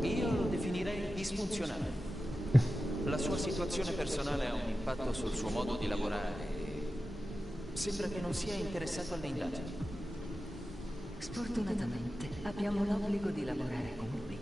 lui? Io lo definirei disfunzionale. La sua situazione personale ha un impatto sul suo modo di lavorare. e Sembra che non sia interessato alle indagini. Sfortunatamente abbiamo l'obbligo di lavorare con lui.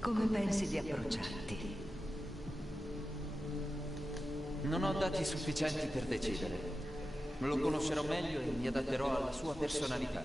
Come pensi di approcciarti? Non ho dati sufficienti per decidere. Lo conoscerò meglio e mi adatterò alla sua personalità.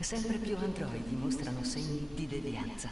Sempre più androidi mostrano segni di devianza.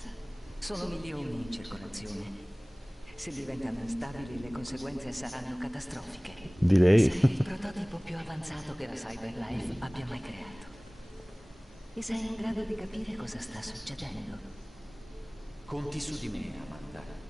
Sono milioni in circolazione. Se diventano instabili le conseguenze saranno catastrofiche. Direi. Sei il prototipo più avanzato che la Cyberlife abbia mai creato. E sei in grado di capire cosa sta succedendo. Conti su di me, Amanda.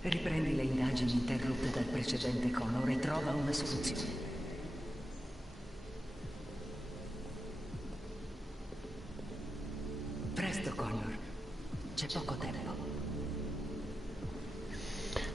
Riprendi le indagini interrotte dal precedente Connor e trova una soluzione. Presto, Connor. C'è poco tempo.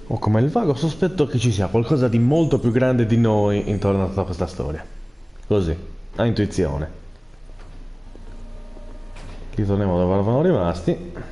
Ho come il vago sospetto che ci sia qualcosa di molto più grande di noi intorno a tutta questa storia. Così, a intuizione. Ritorniamo dove eravamo rimasti.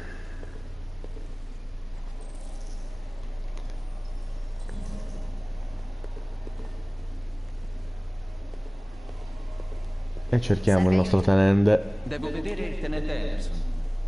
E cerchiamo il nostro tenente. Devo vedere il tenente Anderson.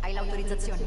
Hai l'autorizzazione?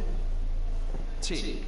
Sì.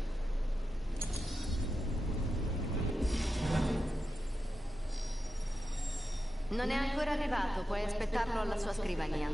Non è ancora arrivato, puoi aspettarlo alla sua scrivania.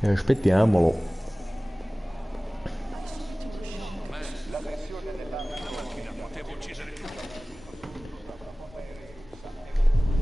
E aspettiamolo.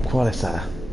Quale sarà?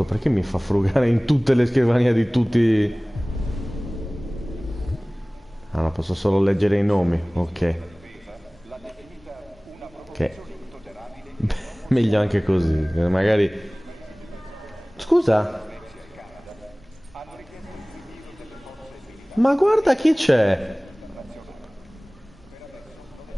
Aspetta, perché mi fa frugare in tutte le scrivanie di tutti? Ah, no, posso solo leggere i nomi. Ok. Ok. Meglio anche così. Magari. Scusa. Ma guarda chi c'è.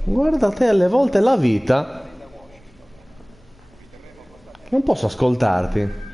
Guarda te alle volte la vita. Non posso ascoltarti.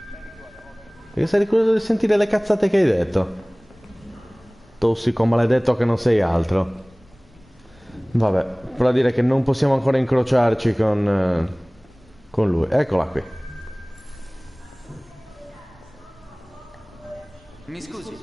Perché sei curioso di sentire le cazzate che hai detto. Tossico maledetto che non sei altro. Vabbè, però dire che non possiamo ancora incrociarci con, eh, con lui. Eccola qui. Mi scusi.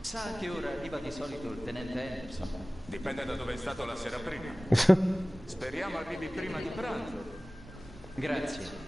Sa a che ora arriva di solito il tenente Anderson? Dipende da dove è stato la sera prima. Speriamo arrivi prima di pranzo. Grazie.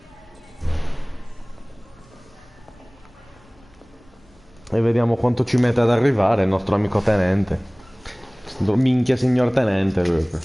E vediamo quanto ci mette ad arrivare il nostro amico tenente. Minchia signor tenente. proprio.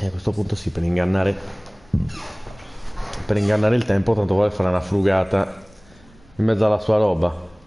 E a questo punto sì, per ingannare per ingannare il tempo, tanto vuole fare una frugata In mezzo alla sua roba.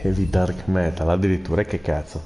Heavy dark metal, addirittura, che cazzo.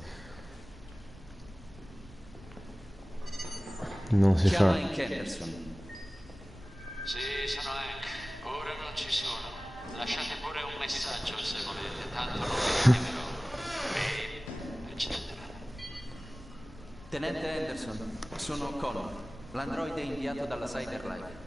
Non si Chiama Anderson. Sì, sono Hank. Ora non ci sono. Lasciate pure un messaggio se volete, tanto chiamerò. E eccetera. Tenente Anderson, sono Connor, l'androide inviato dalla Cyberlife.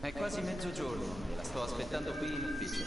È quasi mezzogiorno e la sto aspettando qui in ufficio.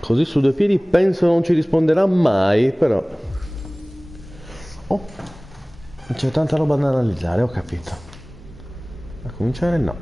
Così su due piedi penso non ci risponderà mai, però. Oh, c'è tanta roba da analizzare, ho capito. A cominciare no.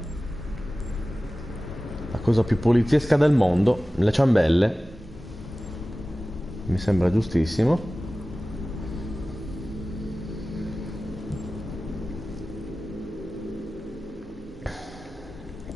La cosa più poliziesca del mondo, le ciambelle. Mi sembra giustissimo.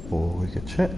Poi che c'è?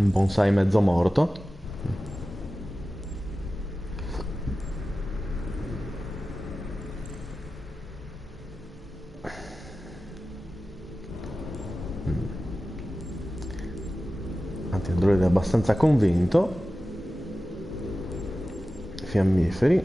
Un bonsai mezzo morto. Anti-androide abbastanza convinto. Fiammiferi.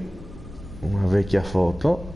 Una vecchia foto.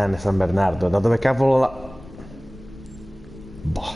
Cane San Bernardo, da dove cavolo la... Boh.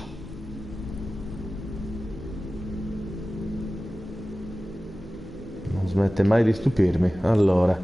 Non smette mai di stupirmi. Allora.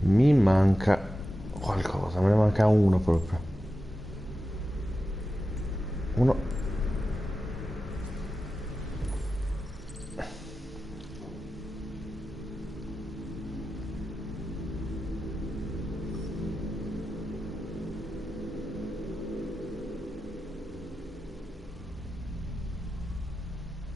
Mi manca qualcosa, me ne manca uno proprio.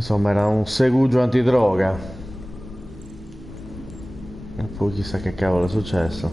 Insomma, era un segugio antidroga. E poi chissà che cavolo è successo.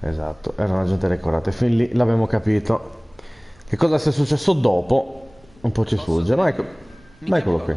Esatto, era un agente decorato e fin lì l'abbiamo capito. Che cosa sia successo dopo, un po' ci sfugge, ma ecco, ma eccolo qui.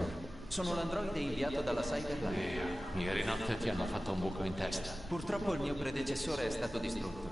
Sono l'androide inviato dalla Cyberlife. Ieri notte ti hanno fatto un buco in testa. Purtroppo il mio predecessore è stato distrutto,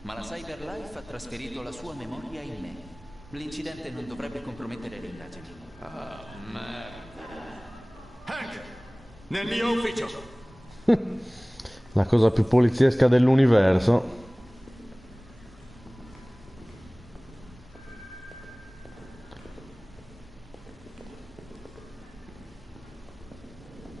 ma la Cyberlife ha trasferito la sua memoria in me. L'incidente non dovrebbe compromettere le indagini. Ah, merda. Hank! Nel mio ufficio! La cosa più poliziesca dell'universo.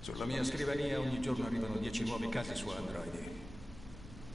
Sulla mia scrivania ogni giorno arrivano 10 nuovi casi su androidi.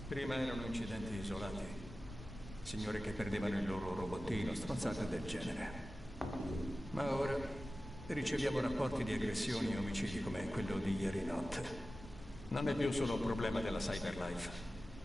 Prima erano incidenti isolati. Signori che perdevano il loro robottino, stronzate del genere. Ma ora riceviamo rapporti di aggressioni e omicidi come quello di ieri notte. Non è più solo un problema della Cyberlife.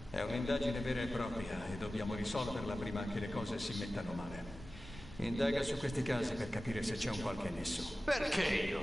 È un'indagine vera e propria e dobbiamo risolverla prima che le cose si mettano male. Indaga su questi casi per capire se c'è un qualche nesso. Perché io?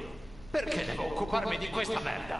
Perché devo occuparmi di questa merda?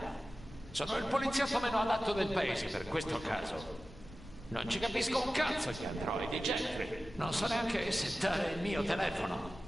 Sono il poliziotto meno adatto del paese per questo caso. Non ci capisco un cazzo di androidi, Jeffrey. Non so neanche settare il mio telefono.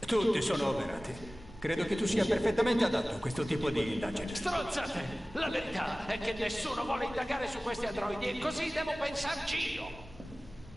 Tutti sono operati. Credo che tu sia perfettamente adatto a questo tipo di indagine. Stronzate! La verità è che nessuno vuole indagare su questi androidi e così devo pensarci io.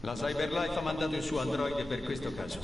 La Cyberlife ha mandato il suo androide per questo caso.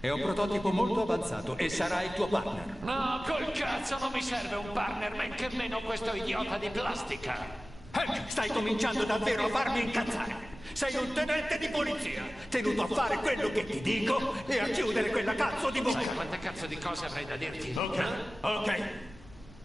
È un prototipo molto avanzato e sarà il tuo partner. No, col cazzo non mi serve un partner, men che meno questo idiota di plastica. Hank, stai cominciando davvero a farmi incazzare. Sei un tenente di polizia, tenuto a fare quello che ti dico e a chiudere quella cazzo di Sai bocca. quante cazzo di cose avrei da dirti? Ok, ok.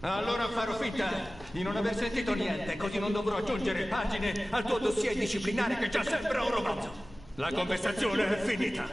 Allora farò finta di non aver sentito niente, così non dovrò aggiungere pagine al tuo dossier disciplinare che già sembra un romanzo. La conversazione è finita.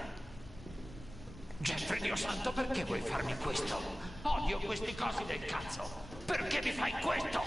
Jeffrey, Dio santo, perché vuoi farmi questo? Odio questi cosi del cazzo. Perché mi fai questo?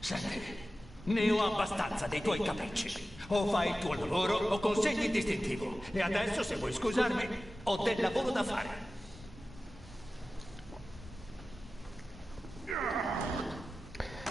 Senti, ne ho abbastanza dei tuoi capricci. O fai il tuo lavoro o consegni il distintivo. E adesso, se vuoi scusarmi, ho del lavoro da fare.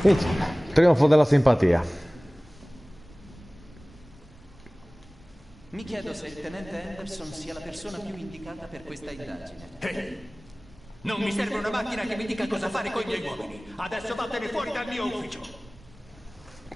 Inizia. Trionfo della simpatia. Mi chiedo se il tenente Anderson sia la persona più indicata per questa indagine. Ehi, non mi serve una macchina che mi dica cosa fare con i miei uomini. Adesso vattene fuori dal mio ufficio.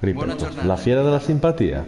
Buona Ripeto, giornata. la fiera della simpatia.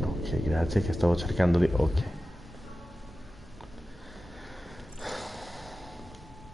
Ok, grazie che stavo cercando di... Ok.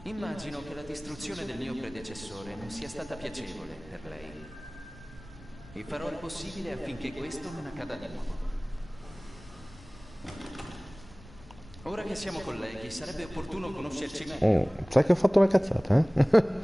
Immagino che la distruzione del mio predecessore non sia stata piacevole per lei. E farò il possibile affinché questo non accada di nuovo. Ora che siamo colleghi, sarebbe opportuno conoscerci meglio. Oh, sai che ho fatto una cazzata, eh?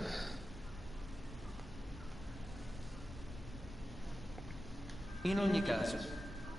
In ogni caso,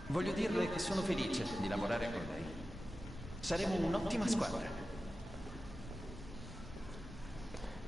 voglio dirle che sono felice di lavorare con lei. Saremo un'ottima squadra.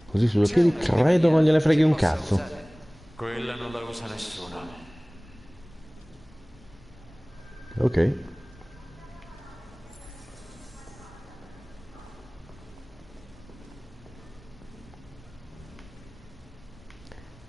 Così su due piedi credo non gliene freghi un cazzo. Quella non la usa nessuno. Ok.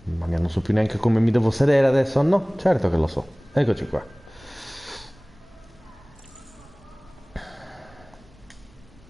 Ma io non so più neanche come mi devo sedere adesso, no? Certo che lo so. Eccoci qua.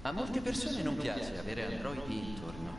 A molte persone non piace avere androidi intorno.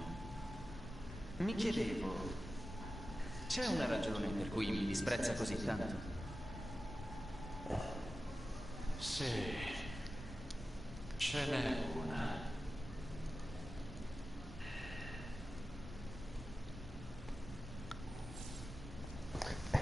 Mi chiedevo, c'è una ragione per cui mi disprezza così tanto? Sì, ce n'è una.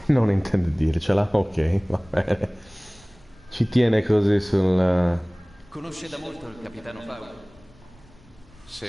Non intende dircela, ok, va bene. Ci tiene così sul... Conosce da molto il capitano Paolo? Sì,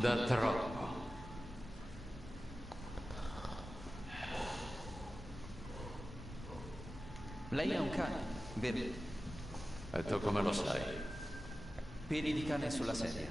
da troppo. Lei ha un cane, vero? E tu come lo sai? Peli di cane sulla sedia.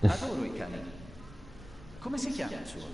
Adoro i cani. Come si chiama il suo?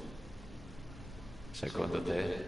Secondo te?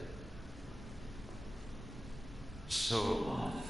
Sumo.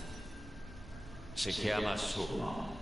Si chiama Sumo.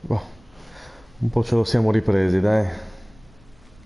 Boh, un po' ce lo siamo ripresi, dai.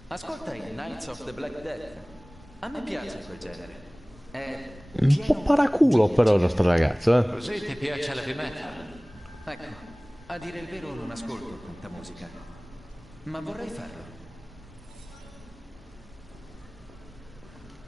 Ascolta i Knights of the Black Death. A me piace quel genere. È Un po' paraculo però il nostro ragazzo, eh. Così ti piace l'heavy metal? Ecco, a dire il vero non ascolto tanta musica. Ma vorrei farlo.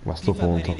Ma a sto punto.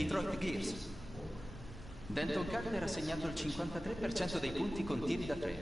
Denton Carter ha segnato il 53% dei punti con tiri da tre.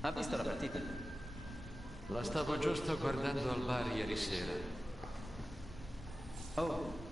Ha visto la partita? La stavo giusto guardando al bar ieri sera. Oh,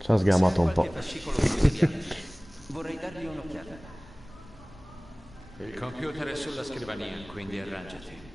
Ci ha sgamato un po'. vorrei dargli un'occhiata. Il computer è sulla scrivania, quindi arrangiati.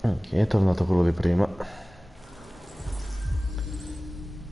Ok, è tornato quello di prima.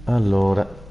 Allora.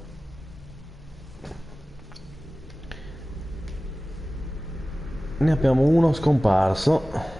Ne abbiamo uno scomparso.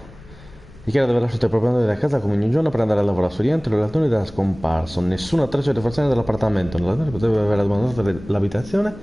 Dichiara di aver lasciato il proprietario della casa come ogni giorno per andare a lavorare. Su rientro il relatore era scomparso. Nessuna traccia di forzazione dell'appartamento. Il relatore poteva aver abbandonato l'abitazione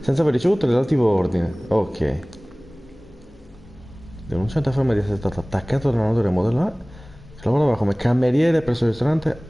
senza aver ricevuto il relativo ordine. Ok. Denunciante afferma di essere stato attaccato da un lavoratore modellare che lavorava come cameriere presso il ristorante.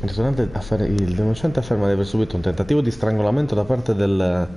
Il, ristorante affer- il denunciante afferma di aver subito un tentativo di strangolamento da parte del,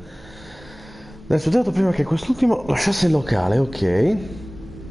del soggetto prima che quest'ultimo lasciasse il locale, ok.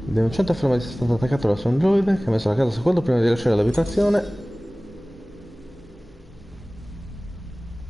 Il denunciante afferma di essere stato attaccato da suo androide che ha messo la casa su quello prima di lasciare l'abitazione.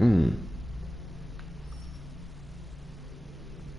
Mm.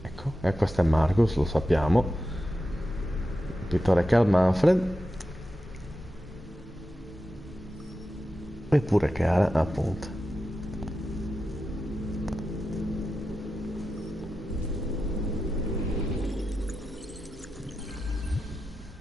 Ecco, e questo è Marcus, lo sappiamo. Il pittore Karl Manfred. Eppure Cara, appunto.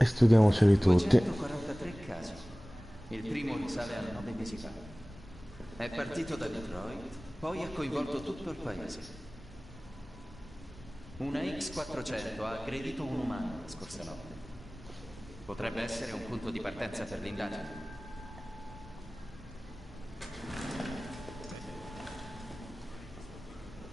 E studiamoceli tutti. 243 casi. Il primo risale a nove mesi fa. È partito da Detroit, poi ha coinvolto tutto il paese. Una X400 ha aggredito un umano la scorsa notte. Potrebbe essere un punto di partenza per l'indagine.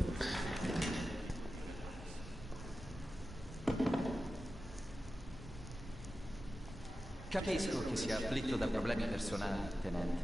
Capisco che sia afflitto da problemi personali, tenente.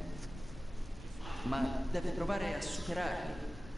Ma deve provare a superarli.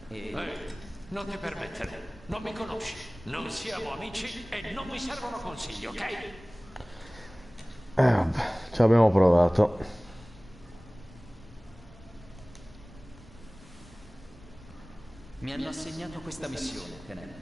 E Ehi, non ti permettere. Non mi conosci. Non siamo amici e non mi servono consigli, ok? Eh vabbè, ci abbiamo provato. mi hanno assegnato questa missione, tenente.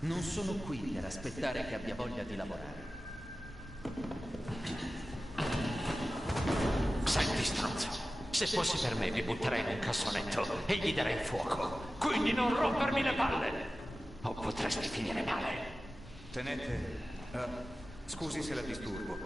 Non sono qui per aspettare che abbia voglia di lavorare. Senti, stronzo. Se fosse per me, vi butterei in un cassonetto e gli darei fuoco. Quindi non rompermi le palle. O potresti finire male. Tenente, eh, scusi se la disturbo.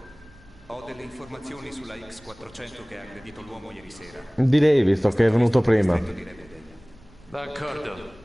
Ho delle informazioni sulla X400 che ha aggredito l'uomo ieri sera. Direi, visto che è venuto prima. Di. D'accordo.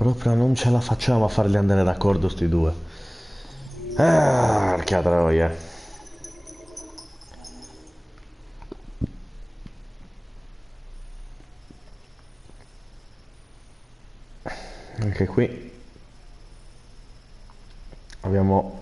Proprio non ce la facciamo a farli andare d'accordo sti due. Ah, porca troia. Anche qui abbiamo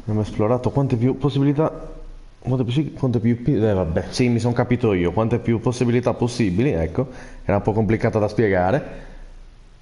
abbiamo esplorato quante più possibilità quante più, quante più eh, vabbè, sì, mi sono capito io, quante più possibilità possibili, ecco, era un po' complicato da spiegare.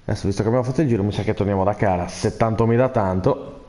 Adesso, visto che abbiamo fatto il giro, mi sa che torniamo da cara. Se tanto mi dà tanto,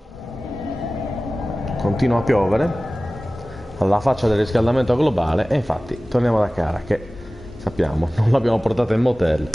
continua a piovere, alla faccia del riscaldamento globale, e infatti torniamo da cara, che sappiamo, non l'abbiamo portata in motel.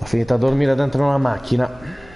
Ha finito a dormire dentro una macchina.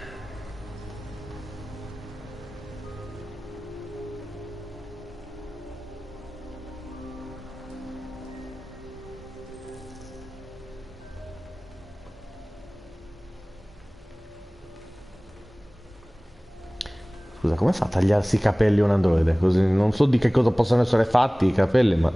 Scusa, come fa a tagliarsi i capelli un androide? Così non so di che cosa possano essere fatti i capelli, ma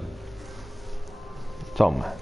insomma.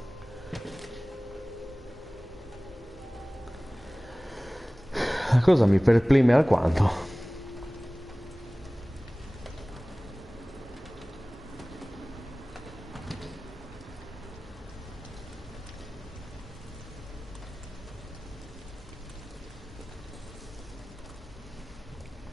La cosa mi perplime alquanto.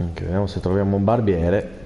Ok, vediamo se troviamo un barbiere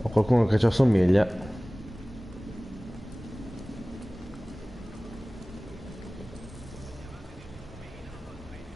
o qualcuno che ci assomiglia.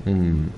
Mm.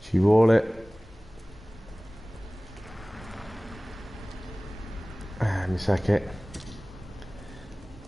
Ci vuole... Eh, mi sa che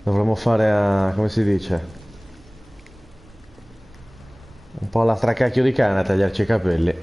dovremmo fare a... come si dice? Un po' alla stracacchio di cane a tagliarci i capelli.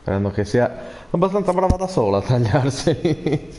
Sperando che sia abbastanza brava da sola a tagliarsi.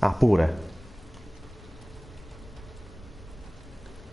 ah, pure.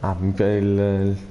Ah, il... il-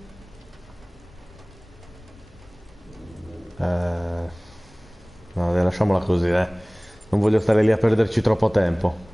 Eh, no, lasciamola così, eh. Non voglio stare lì a perderci troppo tempo.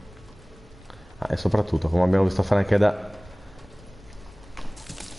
Ah, e soprattutto, come abbiamo visto fare anche da...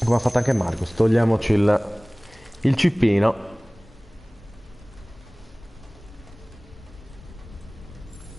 Come ha fatto anche Marcos, togliamoci il, il cippino.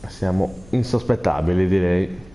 Siamo insospettabili, direi.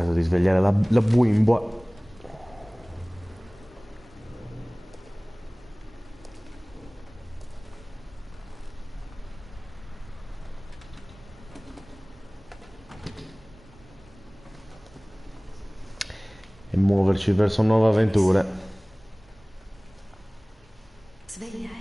caso di svegliare la, la bimba. E muoverci verso nuove avventure. Svegliare.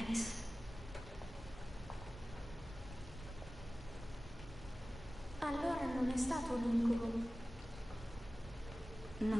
No.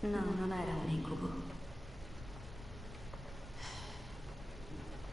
No, non era un incubo.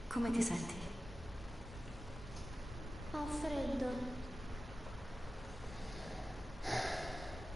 Come ti senti? Ho freddo.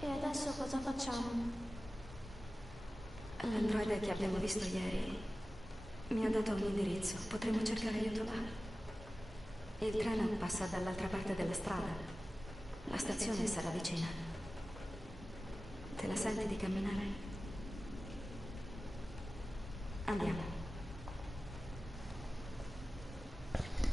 E adesso cosa facciamo? L'androide che abbiamo visto ieri mi ha dato un indirizzo. Potremmo cercare aiuto là. Il treno passa dall'altra parte della strada. La stazione sarà vicina. Te la senti di camminare? Andiamo.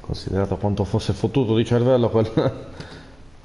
Considerato quanto fosse fottuto di cervello quel...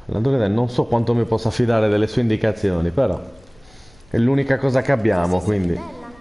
L'androide non so quanto mi possa fidare delle sue indicazioni, però è l'unica cosa che abbiamo, quindi... Bella.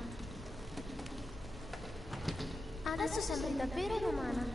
Adesso sembri davvero inumana.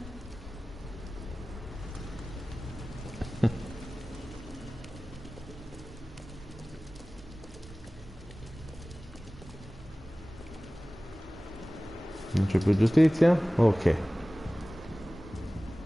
Più giustizia? Ok.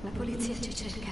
La polizia ci cerca.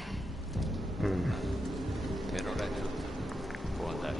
Per ora è tutto. Può andare.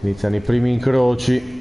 Iniziano i primi incroci.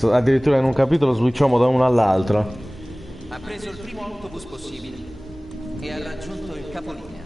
Adesso addirittura in un capitolo switchiamo da uno all'altro. Ha preso il primo autobus possibile e ha raggiunto il capolinea.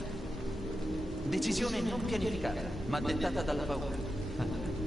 Decisione non pianificata, ma dettata dalla paura.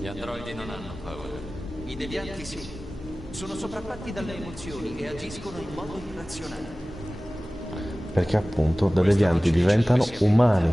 Gli androidi non hanno paura. I devianti sì. Sono sopraffatti dalle emozioni e agiscono in modo irrazionale. Perché appunto da devianti diventano umani.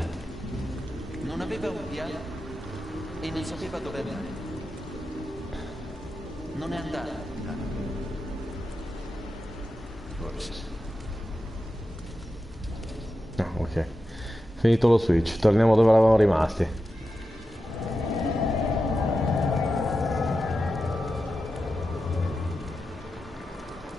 Finito lo switch, torniamo dove eravamo rimasti.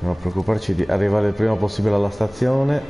Non preoccuparci di arrivare il prima possibile alla stazione.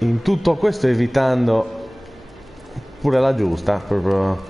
In tutto questo evitando pure la giusta, proprio...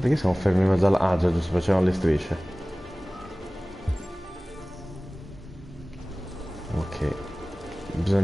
Perché siamo fermi in mezzo alla... Ah già, giusto, facevamo le strisce.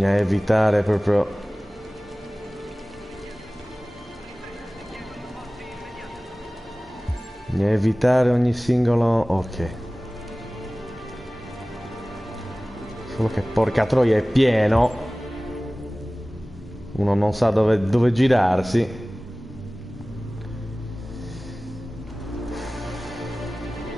Bisogna evitare proprio... Bisogna evitare ogni singolo... Ok. Solo che porca troia è pieno. Uno non sa dove, dove girarsi.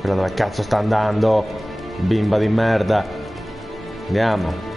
Quella dove cazzo sta andando? Bimba di merda. Andiamo.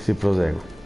Si prosegue.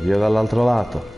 Via dall'altro lato.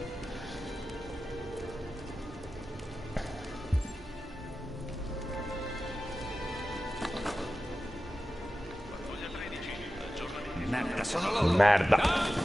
Merda, sono loro! Merda.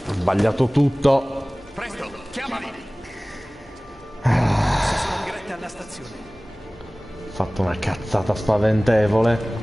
Ho sbagliato tutto. Presto, chiamali! Si sono dirette alla stazione. Ho fatto una cazzata spaventevole.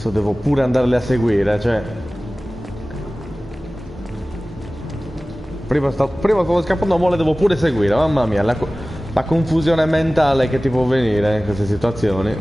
Adesso devo pure andarle a seguire, cioè... Prima, sta- prima stavo scappando, ora le devo pure seguire, mamma mia, la, la confusione mentale che ti può venire in queste situazioni.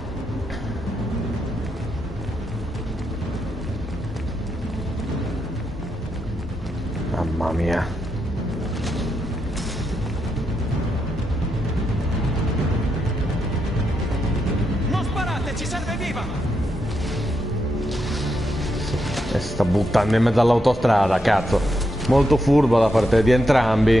In mezzo all'autostrada, cazzo. Molto furbo da parte di entrambi.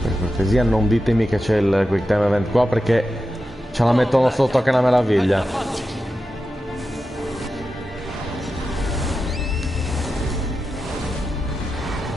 Per cortesia non ditemi che c'è il quick time event qua perché ce la mettono sotto che è una meraviglia.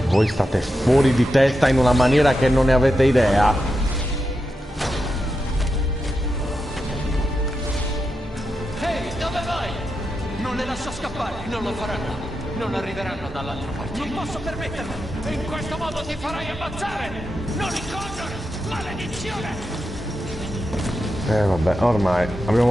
Voi state fuori di testa in una maniera che non ne avete idea.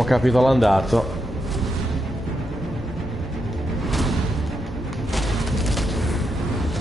Capito l'andazzo.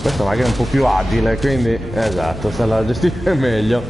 Questo magari è un po' più agile, quindi esatto, se la gestire meglio.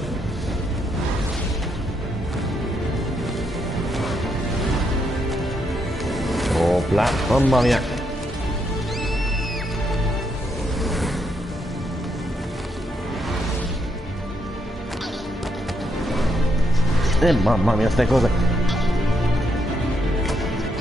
Opla, mamma mia. E mamma mia, ste cose.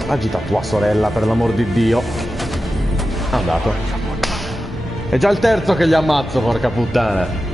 Agita tua sorella, per l'amor di Dio. Andato. È già il terzo che gli ammazzo, porca puttana.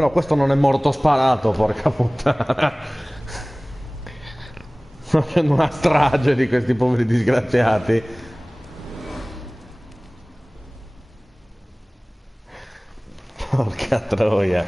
Almeno questo non è morto sparato, porca puttana. Sto facendo una strage di questi poveri disgraziati. Porca troia.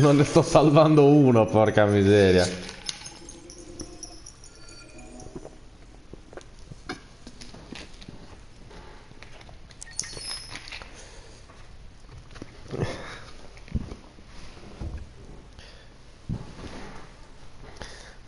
Non ne sto salvando uno, porca miseria.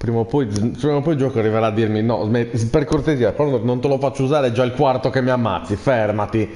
Prima o, poi, prima o poi il gioco arriverà a dirmi no, per cortesia, non te lo faccio usare è già il quarto che mi ammazzi, fermati.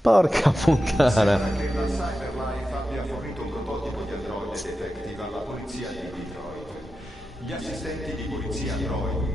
Porca puttana. Gli assistenti di polizia android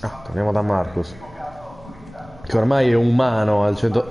Ah, torniamo da Marcus. Che ormai è umano al 100...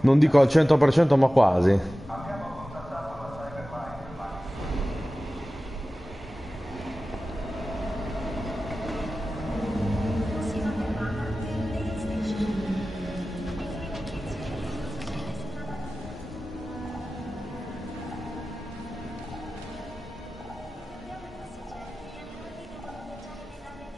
Non dico al 100% ma quasi.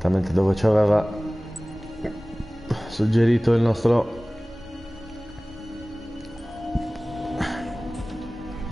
Esattamente dove ci aveva suggerito il nostro...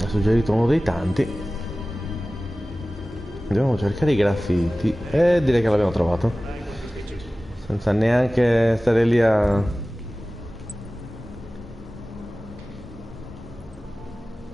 Ha suggerito uno dei tanti. Dobbiamo cercare i graffiti e direi che l'abbiamo trovato. Senza neanche stare lì a...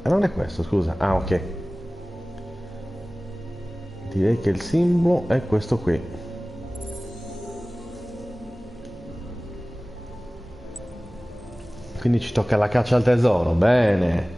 Ah, non è questo, scusa. Ah, ok. Direi che il simbolo è questo qui. Quindi ci tocca la caccia al tesoro, bene.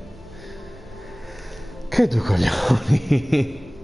Che due coglioni.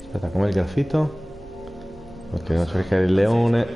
Aspetta, com'è il graffito? Ok, devo cercare il leone.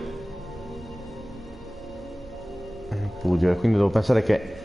Il pugile, quindi devo pensare che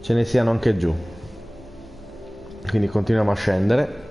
ce ne siano anche giù. Quindi continuiamo a scendere.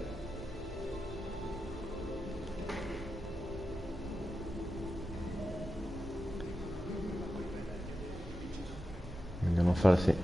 Farsi...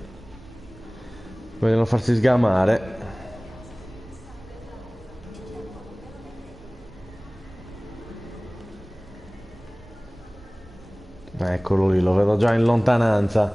Vogliono farsi sgamare. Eccolo lì, lo vedo già in lontananza.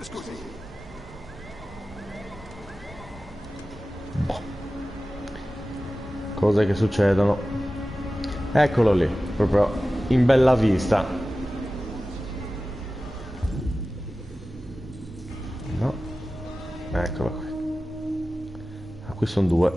Scusi. Cose che succedono. Eccolo lì, proprio in bella vista. Qui sono due.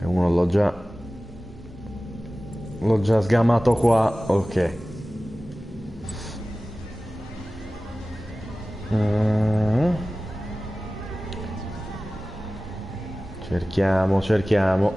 E uno l'ho già... L'ho già sgamato qua. Ok. Mm. Cerchiamo, cerchiamo.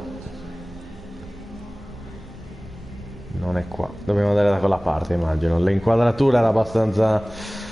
Non è qua. Dobbiamo andare da quella parte, immagino. L'inquadratura era abbastanza...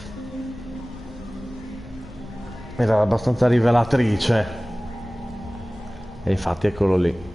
Era abbastanza rivelatrice. E infatti eccolo lì.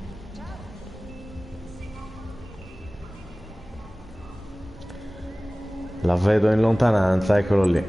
La vedo in lontananza, eccolo lì.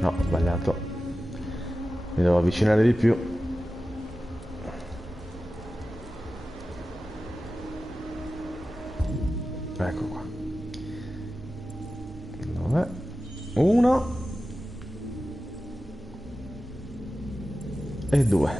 No, sbagliato. Mi devo avvicinare di più. Ecco qua. Due.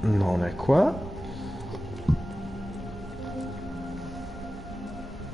Non è qua.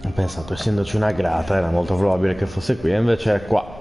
Ho pensato, essendoci una grata, era molto probabile che fosse qui, invece è qua.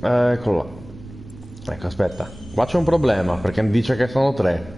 Eccolo. Ecco, aspetta. Qua c'è un problema, perché dice che sono tre.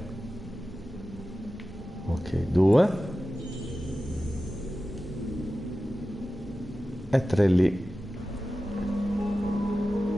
Ok, due. E tre lì.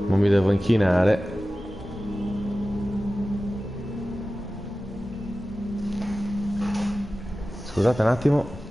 Non mi devo inchinare. Scusate un attimo.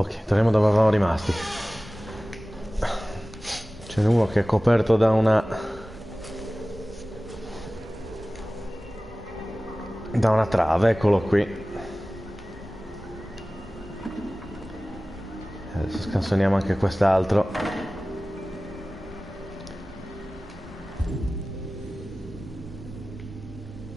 Ok, torniamo dove eravamo rimasti. Ce n'è uno che è coperto da una... Da una trave, eccolo qui. Adesso scansoniamo anche quest'altro.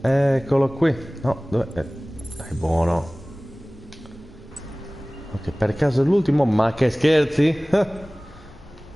Eccolo qui. No, dove... Eh, dai, buono. Ok, per caso è l'ultimo, ma che scherzi? Ti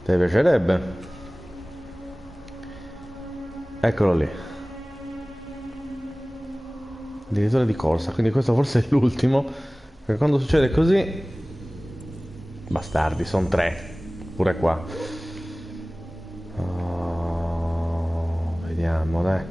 piacerebbe? Eccolo lì. Direttore di corsa, quindi questo forse è l'ultimo. Perché quando succede così... Bastardi, sono tre. Pure qua. Oh, vediamo, dai.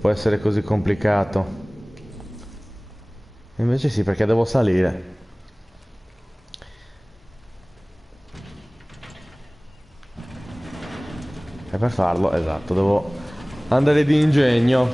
Può essere così complicato. Invece sì, perché devo salire. E per farlo, esatto, devo andare di ingegno.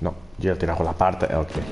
No, girati da quella parte e ok.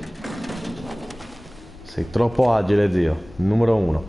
Sei troppo agile, zio. Numero uno.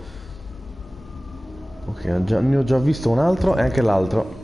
Ok, ne ho già visto un altro e anche l'altro.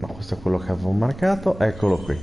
No, questo è quello che avevo marcato. Eccolo qui.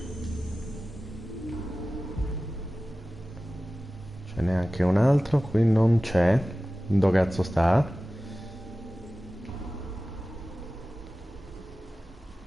Ce n'è anche un altro, qui non c'è. Dove cazzo sta?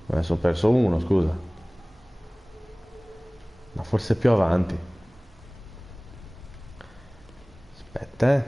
Adesso ho perso uno, scusa. Ma forse più avanti. Aspetta, eh.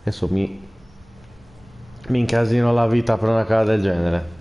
Adesso mi... Mi incasino la vita per una cosa del genere.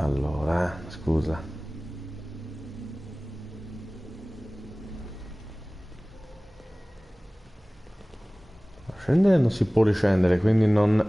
Allora, eh, scusa. Scendere non si può riscendere, quindi non...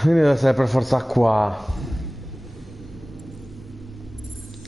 Quindi deve essere per forza qua.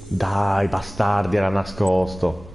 Dai, bastardi, era nascosto.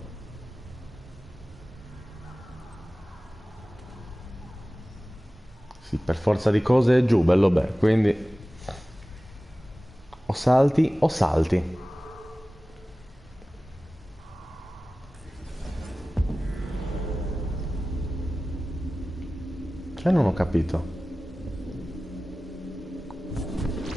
Sì, per forza di cose è giù, bello beh, quindi... O salti o salti. Cioè non ho capito.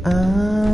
Ah.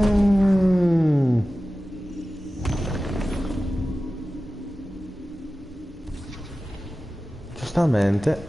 Giustamente.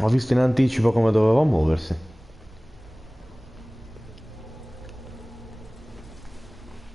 Ho visto in anticipo come doveva muoversi.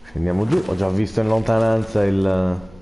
Scendiamo giù, ho già visto in lontananza il,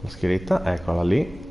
la scritta, eccola lì.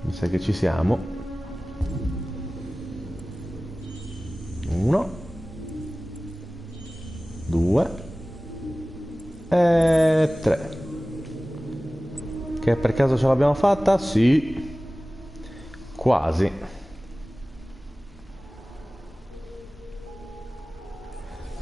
Mi sa che ci siamo. Uno. Due. E tre. Che per caso ce l'abbiamo fatta? Sì. Quasi.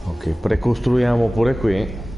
Ok, precostruiamo pure qui.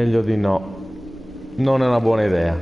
Meglio di no. Non è una buona idea.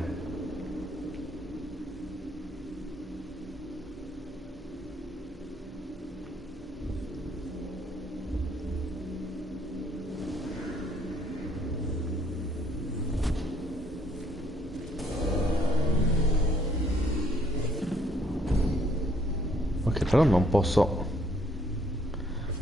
Ok, però non posso...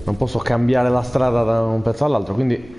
Non posso cambiare la strada da un pezzo all'altro, quindi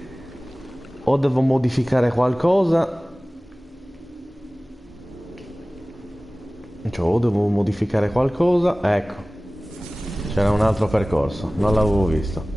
o devo modificare qualcosa cioè o devo modificare qualcosa ecco c'era un altro percorso non l'avevo visto.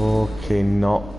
Ok no.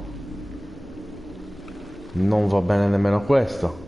Non va bene nemmeno questo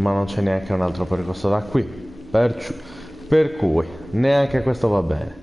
ma non c'è neanche un altro percorso da qui. Per, per cui neanche questo va bene.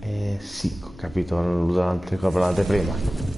Eh sì ho capito l'usante per l'anteprima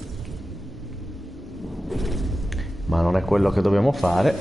ma non è quello che dobbiamo fare.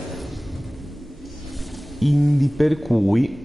Indi per cui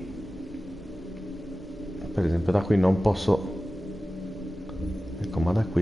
per esempio da qui non posso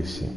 Sì.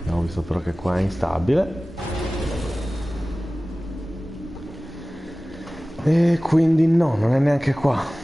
Abbiamo visto però che qua è instabile. E quindi no, non è neanche qua.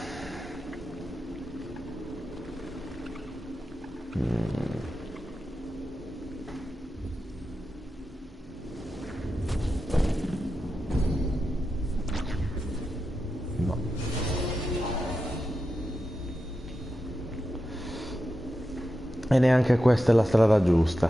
E neanche questa è la strada giusta.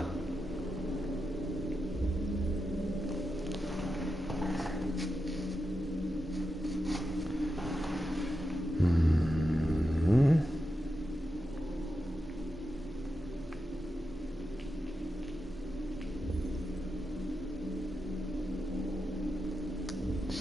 Mm.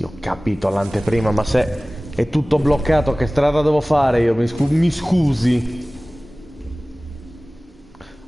Ho capito l'anteprima, ma se è tutto bloccato, che strada devo fare io? Mi, scu mi scusi.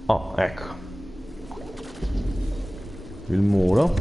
Oh, ecco. Il muro.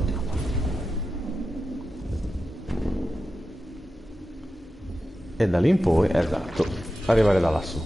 E da lì in poi, esatto, arrivare da lassù.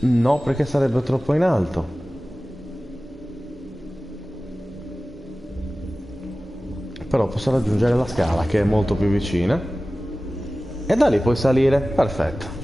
No, perché sarebbe troppo in alto. Però posso raggiungere la scala che è molto più vicina. E da lì puoi salire. Perfetto.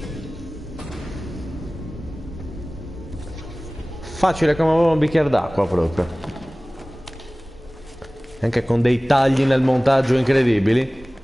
Facile come un bicchiere d'acqua proprio. Anche con dei tagli nel montaggio incredibili.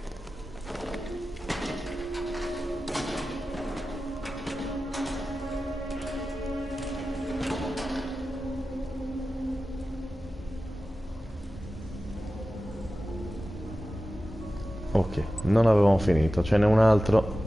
Ok, non avevamo finito, ce n'è un altro.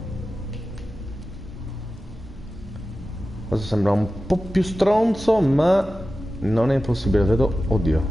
Questo sembra un po' più stronzo, ma non è impossibile, vedo... Oddio.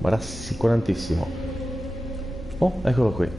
Ma rassicurantissimo. Oh, eccolo qui.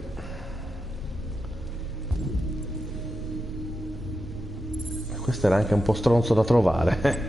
Questo era anche un po' stronzo da trovare.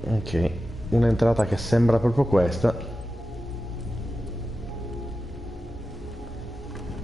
ok, un'entrata che sembra proprio questa.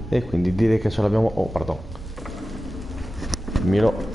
E quindi direi che ce l'abbiamo... Oh, pardon. Mi ero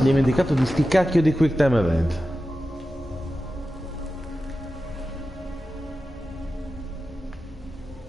dimenticato di sti cacchio di quick time event.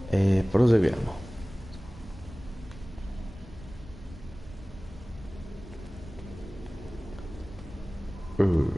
E proseguiamo. Uh.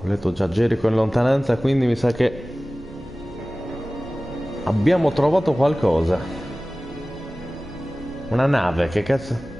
Ho letto già Jericho in lontananza, quindi mi sa che abbiamo trovato qualcosa. Una nave, che cazzo?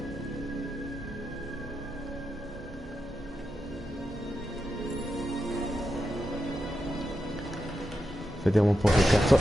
Vediamo un po' che cazzo.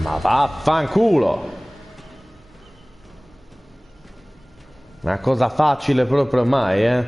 Ma vaffanculo! Una cosa facile proprio mai, eh?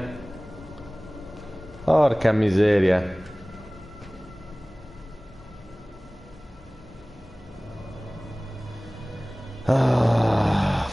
Porca miseria. Ah.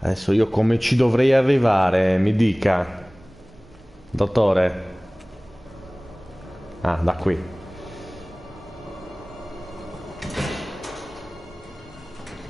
Adesso io come ci dovrei arrivare? Mi dica. Dottore. Ah, da qui.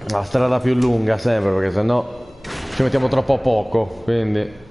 La strada più lunga sempre perché sennò ci mettiamo troppo poco, quindi...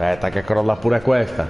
Aspetta che crolla pure questa.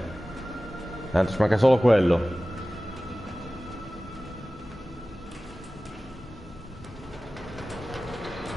Tanto ci manca solo quello.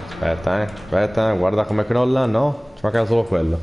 Aspetta, eh. Aspetta, guarda come crolla. No, ci manca solo quello.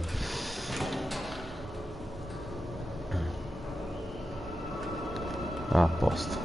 A posto.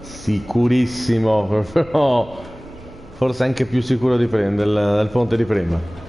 Sicurissimo, però forse anche più sicuro di prima, del, del ponte di prima.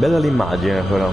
Bella l'immagine però.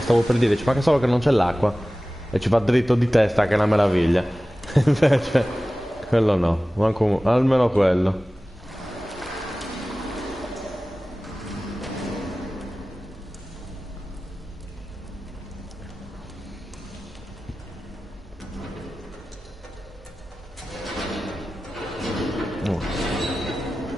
Stavo per dire, ci manca solo che non c'è l'acqua e ci va dritto di testa che è una meraviglia. Invece, quello no, manco almeno quello.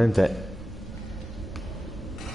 Ovviamente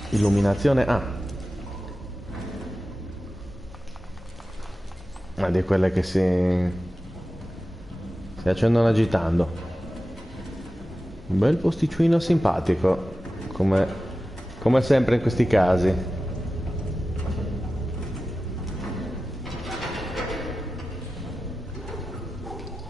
illuminazione ah ma di quelle che si si accendono agitando. Un bel posticino simpatico come come sempre in questi casi.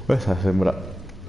Questa sembra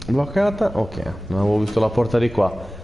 bloccata. Ok non avevo visto la porta di qua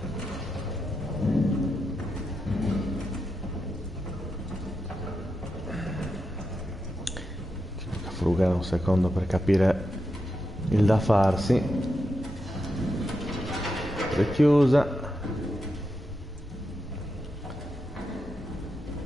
un secondo per capire il da farsi. È chiusa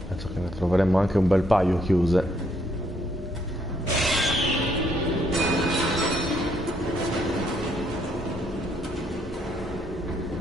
penso che ne troveremo anche un bel paio chiuse.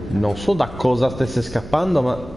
Non so da cosa stesse scappando ma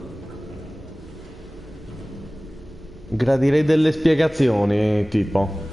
gradirei delle spiegazioni tipo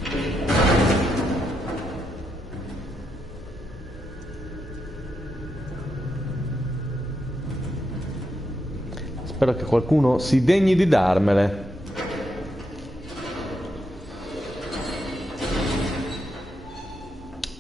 Spero che qualcuno si degni di darmele.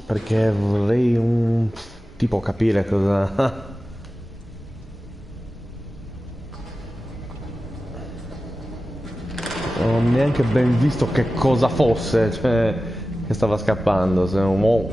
Perché vorrei un tipo capire cosa... Non ho neanche ben visto che cosa fosse, cioè, che stava scappando, se un uomo,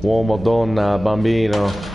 uomo donna, bambino.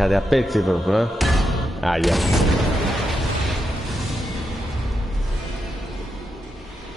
Cade a pezzi proprio, eh? Aia.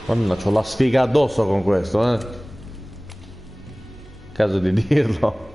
Madonna, c'ho la sfiga addosso con questo, eh? Caso di dirlo.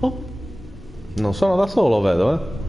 Oh. Non sono da solo, vedo, eh?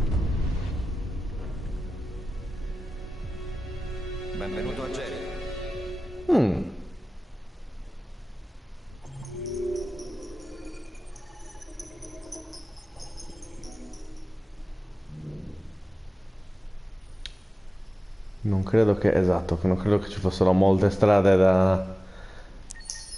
Non credo che, esatto, non credo che ci fossero molte strade da,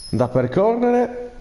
da percorrere.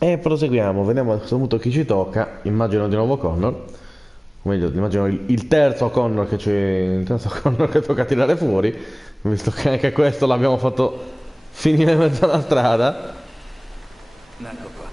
E proseguiamo, vediamo a questo punto chi ci tocca. Immagino di nuovo Connor. O meglio, immagino il, il terzo Connor che ci. Il terzo Connor che tocca tirare fuori. Visto che anche questo l'abbiamo fatto finire in mezzo alla strada. Ecco qua.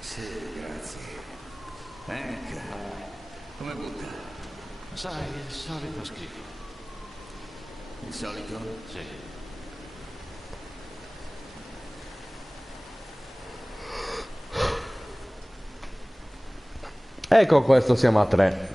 Sì, grazie. Ecco. Come butta? Sai, il solito schifo. Il solito? Sì. Ecco questo siamo a tre.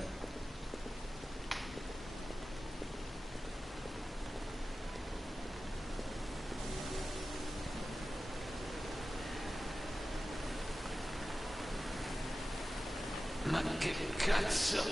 Ma che cazzo?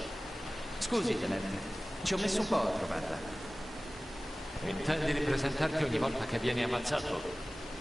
Scusi, tenente. Ci ho messo un po' a trovarla. Intendi ripresentarti ogni volta che vieni ammazzato?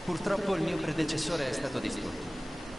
Purtroppo il mio predecessore è stato distrutto.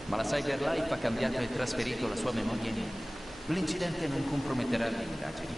Ma la Cyberlife ha cambiato e trasferito la sua memoria in me. L'incidente non comprometterà le indagini.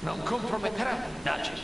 Non comprometterà le indagini.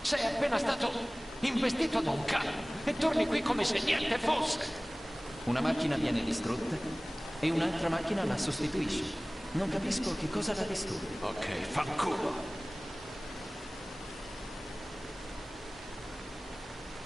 Sei appena stato investito da un cane e torni qui come se niente fosse. Una macchina viene distrutta e un'altra macchina la sostituisce. Non capisco che cosa la disturbi. Ok, fanculo.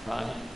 Fanculo.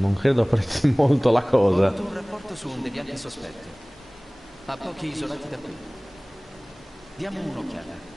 Non credo apprezzi molto la Ho cosa. avuto un rapporto su un deviante sospetto. A pochi isolati da qui. Diamo un'occhiata.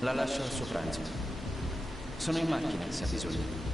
La lascio al suo pranzo. Sono in macchina se ha bisogno.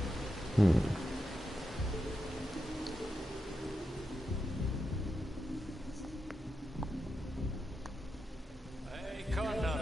Ehi, Connor.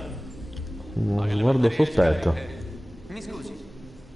Un sguardo sospetto.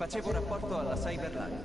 Facevo rapporto alla Cyberlife.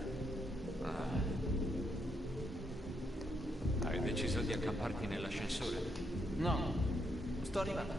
Hai deciso di accamparti nell'ascensore? No, sto arrivando.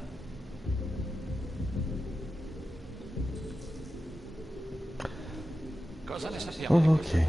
Cosa ne sappiamo Oh, ok.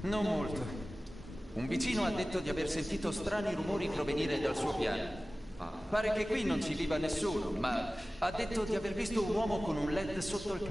Non molto. Un vicino ha detto di aver sentito strani rumori provenire dal suo piano. Pare che qui non ci viva nessuno, ma ha detto di aver visto un uomo con un LED sotto il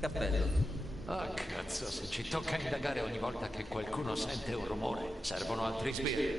cappello. Ah, cazzo, se ci tocca indagare ogni volta che qualcuno sente un rumore, servono altri sbirri.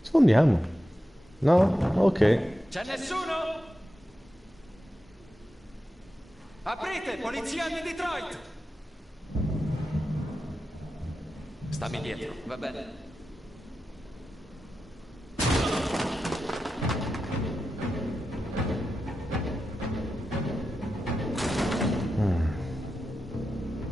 Sfondiamo. No? Ok. C'è nessuno? Aprite, polizia di Detroit! Stammi dietro. Va bene.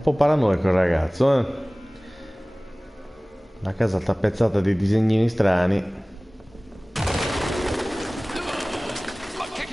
Un po' paranoico il ragazzo, eh. La casa tappezzata di disegnini strani.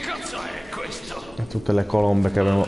cazzo è questo? E tutte le colombe che abbiamo...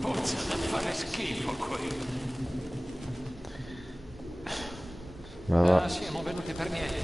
Puzza da fare schifo qui. Ma va, Ah, siamo venuti per niente.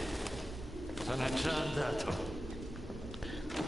Sono già andato.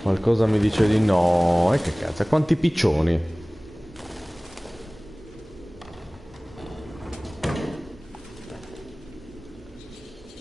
qualcosa mi dice di no. E che cazzo, quanti piccioni?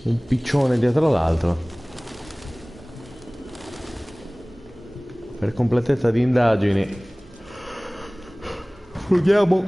Un piccione dietro l'altro. Per completezza di indagini. Sfrughiamo.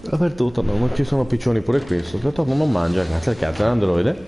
Dappertutto, no, non ci sono piccioni pure qui. Soprattutto non mangia, cazzo il cazzo, è un androide.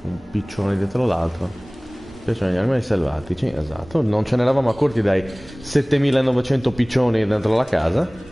Un piccione dietro l'altro. Piacciono gli animali selvatici, esatto. Non ce ne eravamo accorti dai 7900 piccioni dentro la casa.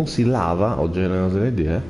Non si lava, oggi non oserei dire.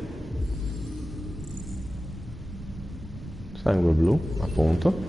Sangue blu, appunto.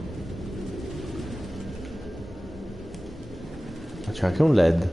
Ma c'è anche un LED.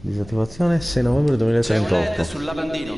Disattivazione 6 novembre C'è un LED 2038. sul lavandino.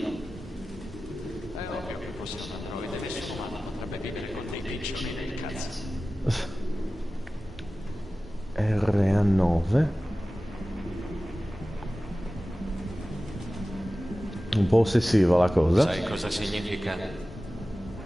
Ossessiva la cosa. Sai cosa significa?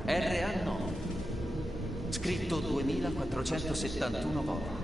RA9. Scritto 2471 volte.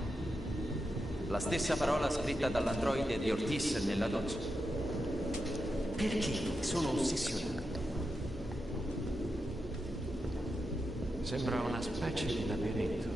La stessa parola scritta dall'androide di Ortiz nella doccia. Perché sono ossessionato? Sembra una specie di labirinto.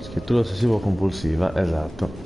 Scrittura ossessivo compulsiva, esatto.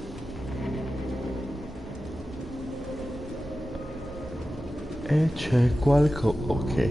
C'è qualcosa... ok.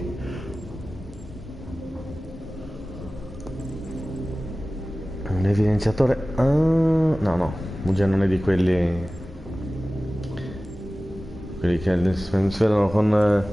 Un evidenziatore... Ah, no, no, Mugia non è di quelli... Quelli che si vedono con...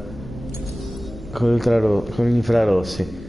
Con, con gli infrarossi.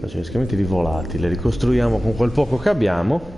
Facciamo gli schemati di volatile, ricostruiamo con quel poco che abbiamo.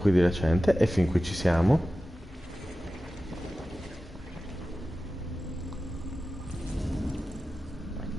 Qui di recente e fin qui ci siamo.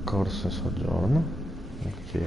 Corso e soggiorno. Ok.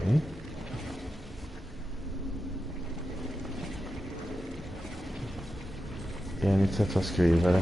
e ha iniziato a scrivere.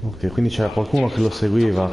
Ok, quindi c'era qualcuno che lo seguiva.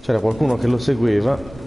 C'era qualcuno che lo seguiva.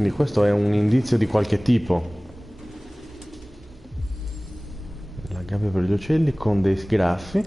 Quindi questo è un indizio di qualche tipo. La gabbia per gli uccelli con dei sgraffi.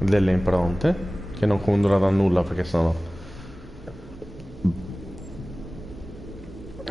Delle impronte che non condurano a nulla perché sono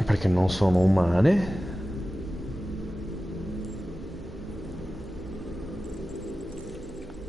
perché non sono umane.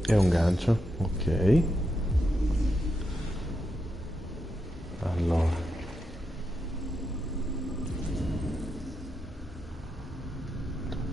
E un gancio, ok. Allora.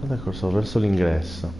Guarda corso verso l'ingresso.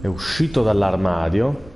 È uscito dall'armadio.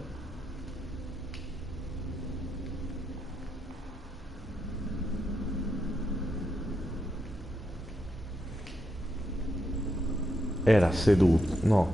Era seduto, no.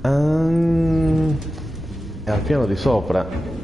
Ehm, è al piano di sopra.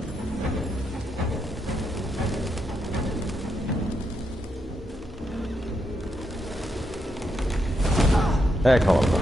Eccolo qua.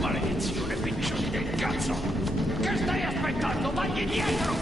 Maledizione, piccioni del cazzo! Che stai aspettando? Vagli dietro!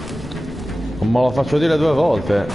Non me lo faccio dire due volte.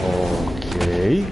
Ok.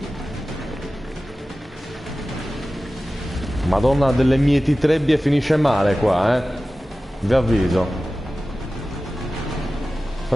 Madonna delle mieti trebbie finisce male qua, eh. Vi avviso.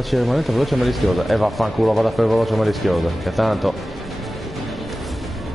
Facile rimanente, veloce ma rischiosa E vaffanculo, vado a fare veloce ma rischiosa Che tanto...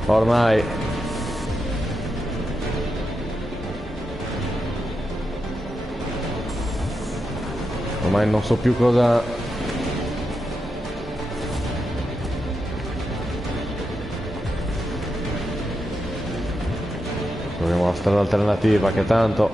Ormai... Ormai non so più cosa... Troviamo la strada alternativa che tanto...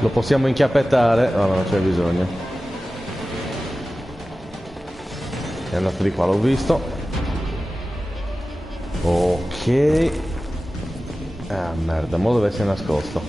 Lo possiamo inchiappettare. No, no, non c'è bisogno. Andato di qua, l'ho visto. Ok. Ah, merda, mo dove si è nascosto?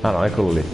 Ah no, eccolo lì.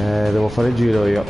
Eh, devo fare il giro io.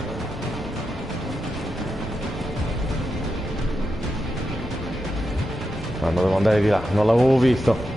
No, devo andare di là, non l'avevo visto.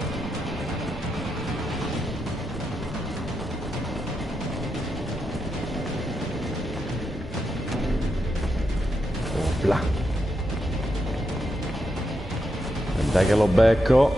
Che lo becco.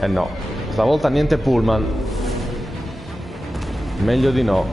Eh no, stavolta niente pullman. Meglio di no.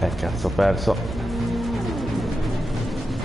eh cazzo ho perso.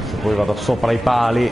Se poi vado sopra i pali.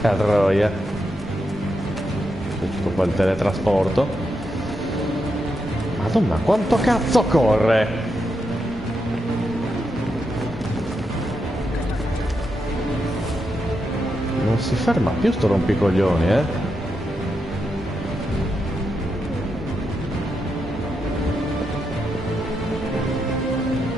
Che Tutto qua il teletrasporto. Madonna, quanto cazzo corre? Non si ferma più sto rompicoglioni, eh?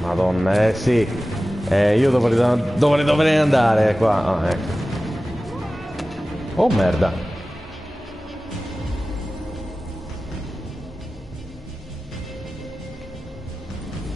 Madonna, eh sì. Eh, io dovrei, dovrei, dovrei andare qua. Ah, ecco. Oh merda.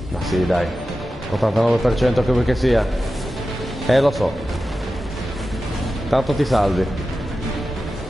Ma sì, dai. 89% che che sia. Eh, lo so. Tanto ti salvi.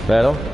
Vero?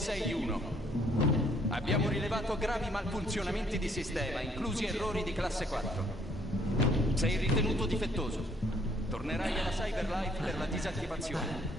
874004961. Abbiamo rilevato gravi malfunzionamenti di sistema, inclusi errori di classe 4. Sei ritenuto difettoso. Tornerai alla Cyberlife per la disattivazione.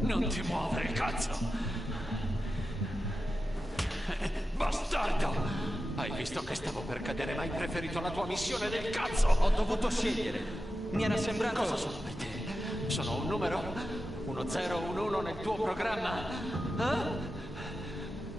Non ti muovere, cazzo! Bastardo! Hai visto che stavo per cadere, ma hai preferito la tua missione del cazzo! Ho dovuto scegliere. Mi era sembrato... Cosa sono per te? Sono un numero? Uno 0, un 1 nel tuo programma? Eh?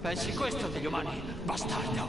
Pensi questo degli umani? Bastardo!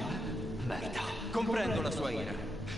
Merda! Comprendo la sua ira.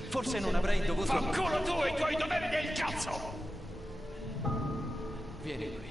Forse non avrei dovuto... Fanculo tu e i tuoi doveri del cazzo! Vieni qui.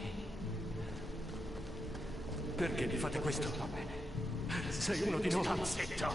Perché mi fate questo? Va bene. Sei uno di noi. Sta zitto!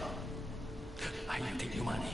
Hai degli umani.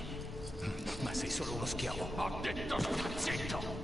Ma sei solo uno schiavo. Ho detto sta zitto!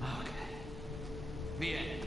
Ok. Vieni.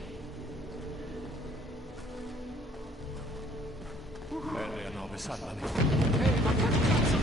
RA9, salvami. Ehi, ma che cazzo?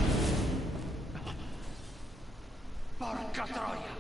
Porca troia!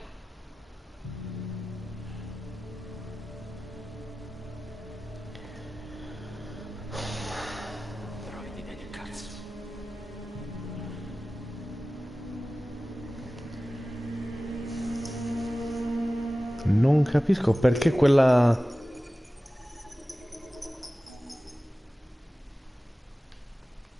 Non capisco perché quella...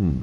Mm.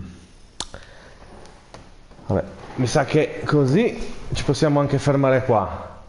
Vabbè, mi sa che così ci possiamo anche fermare qua.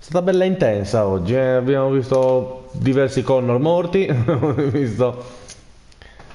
È stata bella intensa oggi, eh? abbiamo visto diversi Connor morti, visto...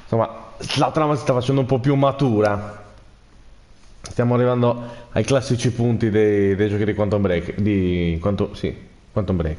Insomma, la trama si sta facendo un po' più matura. Stiamo arrivando ai classici punti dei, dei giochi di Quantum Break. Di Quantum, sì, Quantum Break.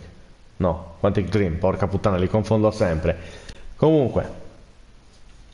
No, Quantic Dream, porca puttana, li confondo sempre. Comunque,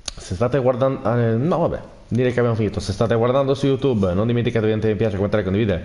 se state guardando... eh, no, vabbè, direi che abbiamo finito. Se state guardando su YouTube, non dimenticate di mettere mi piace, commentare, condividere.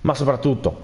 Ma soprattutto,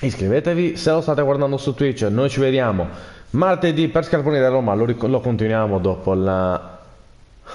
iscrivetevi. Se lo state guardando su Twitch, noi ci vediamo martedì per Scarponi da Roma. Lo, lo continuiamo dopo la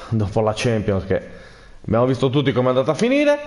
dopo la Champions che abbiamo visto tutti come è andata a finire.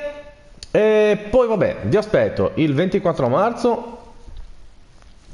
E poi vabbè, vi aspetto il 24 marzo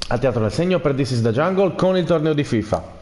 al Teatro del Segno per This is the Jungle con il torneo di FIFA.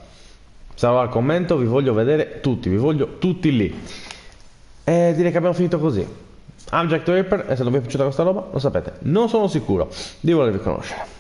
Sarò al commento, vi voglio vedere tutti, vi voglio tutti lì. E direi che abbiamo finito così. I'm Jack the Ripper e se non vi è piaciuta questa roba, lo sapete, non sono sicuro di volervi conoscere.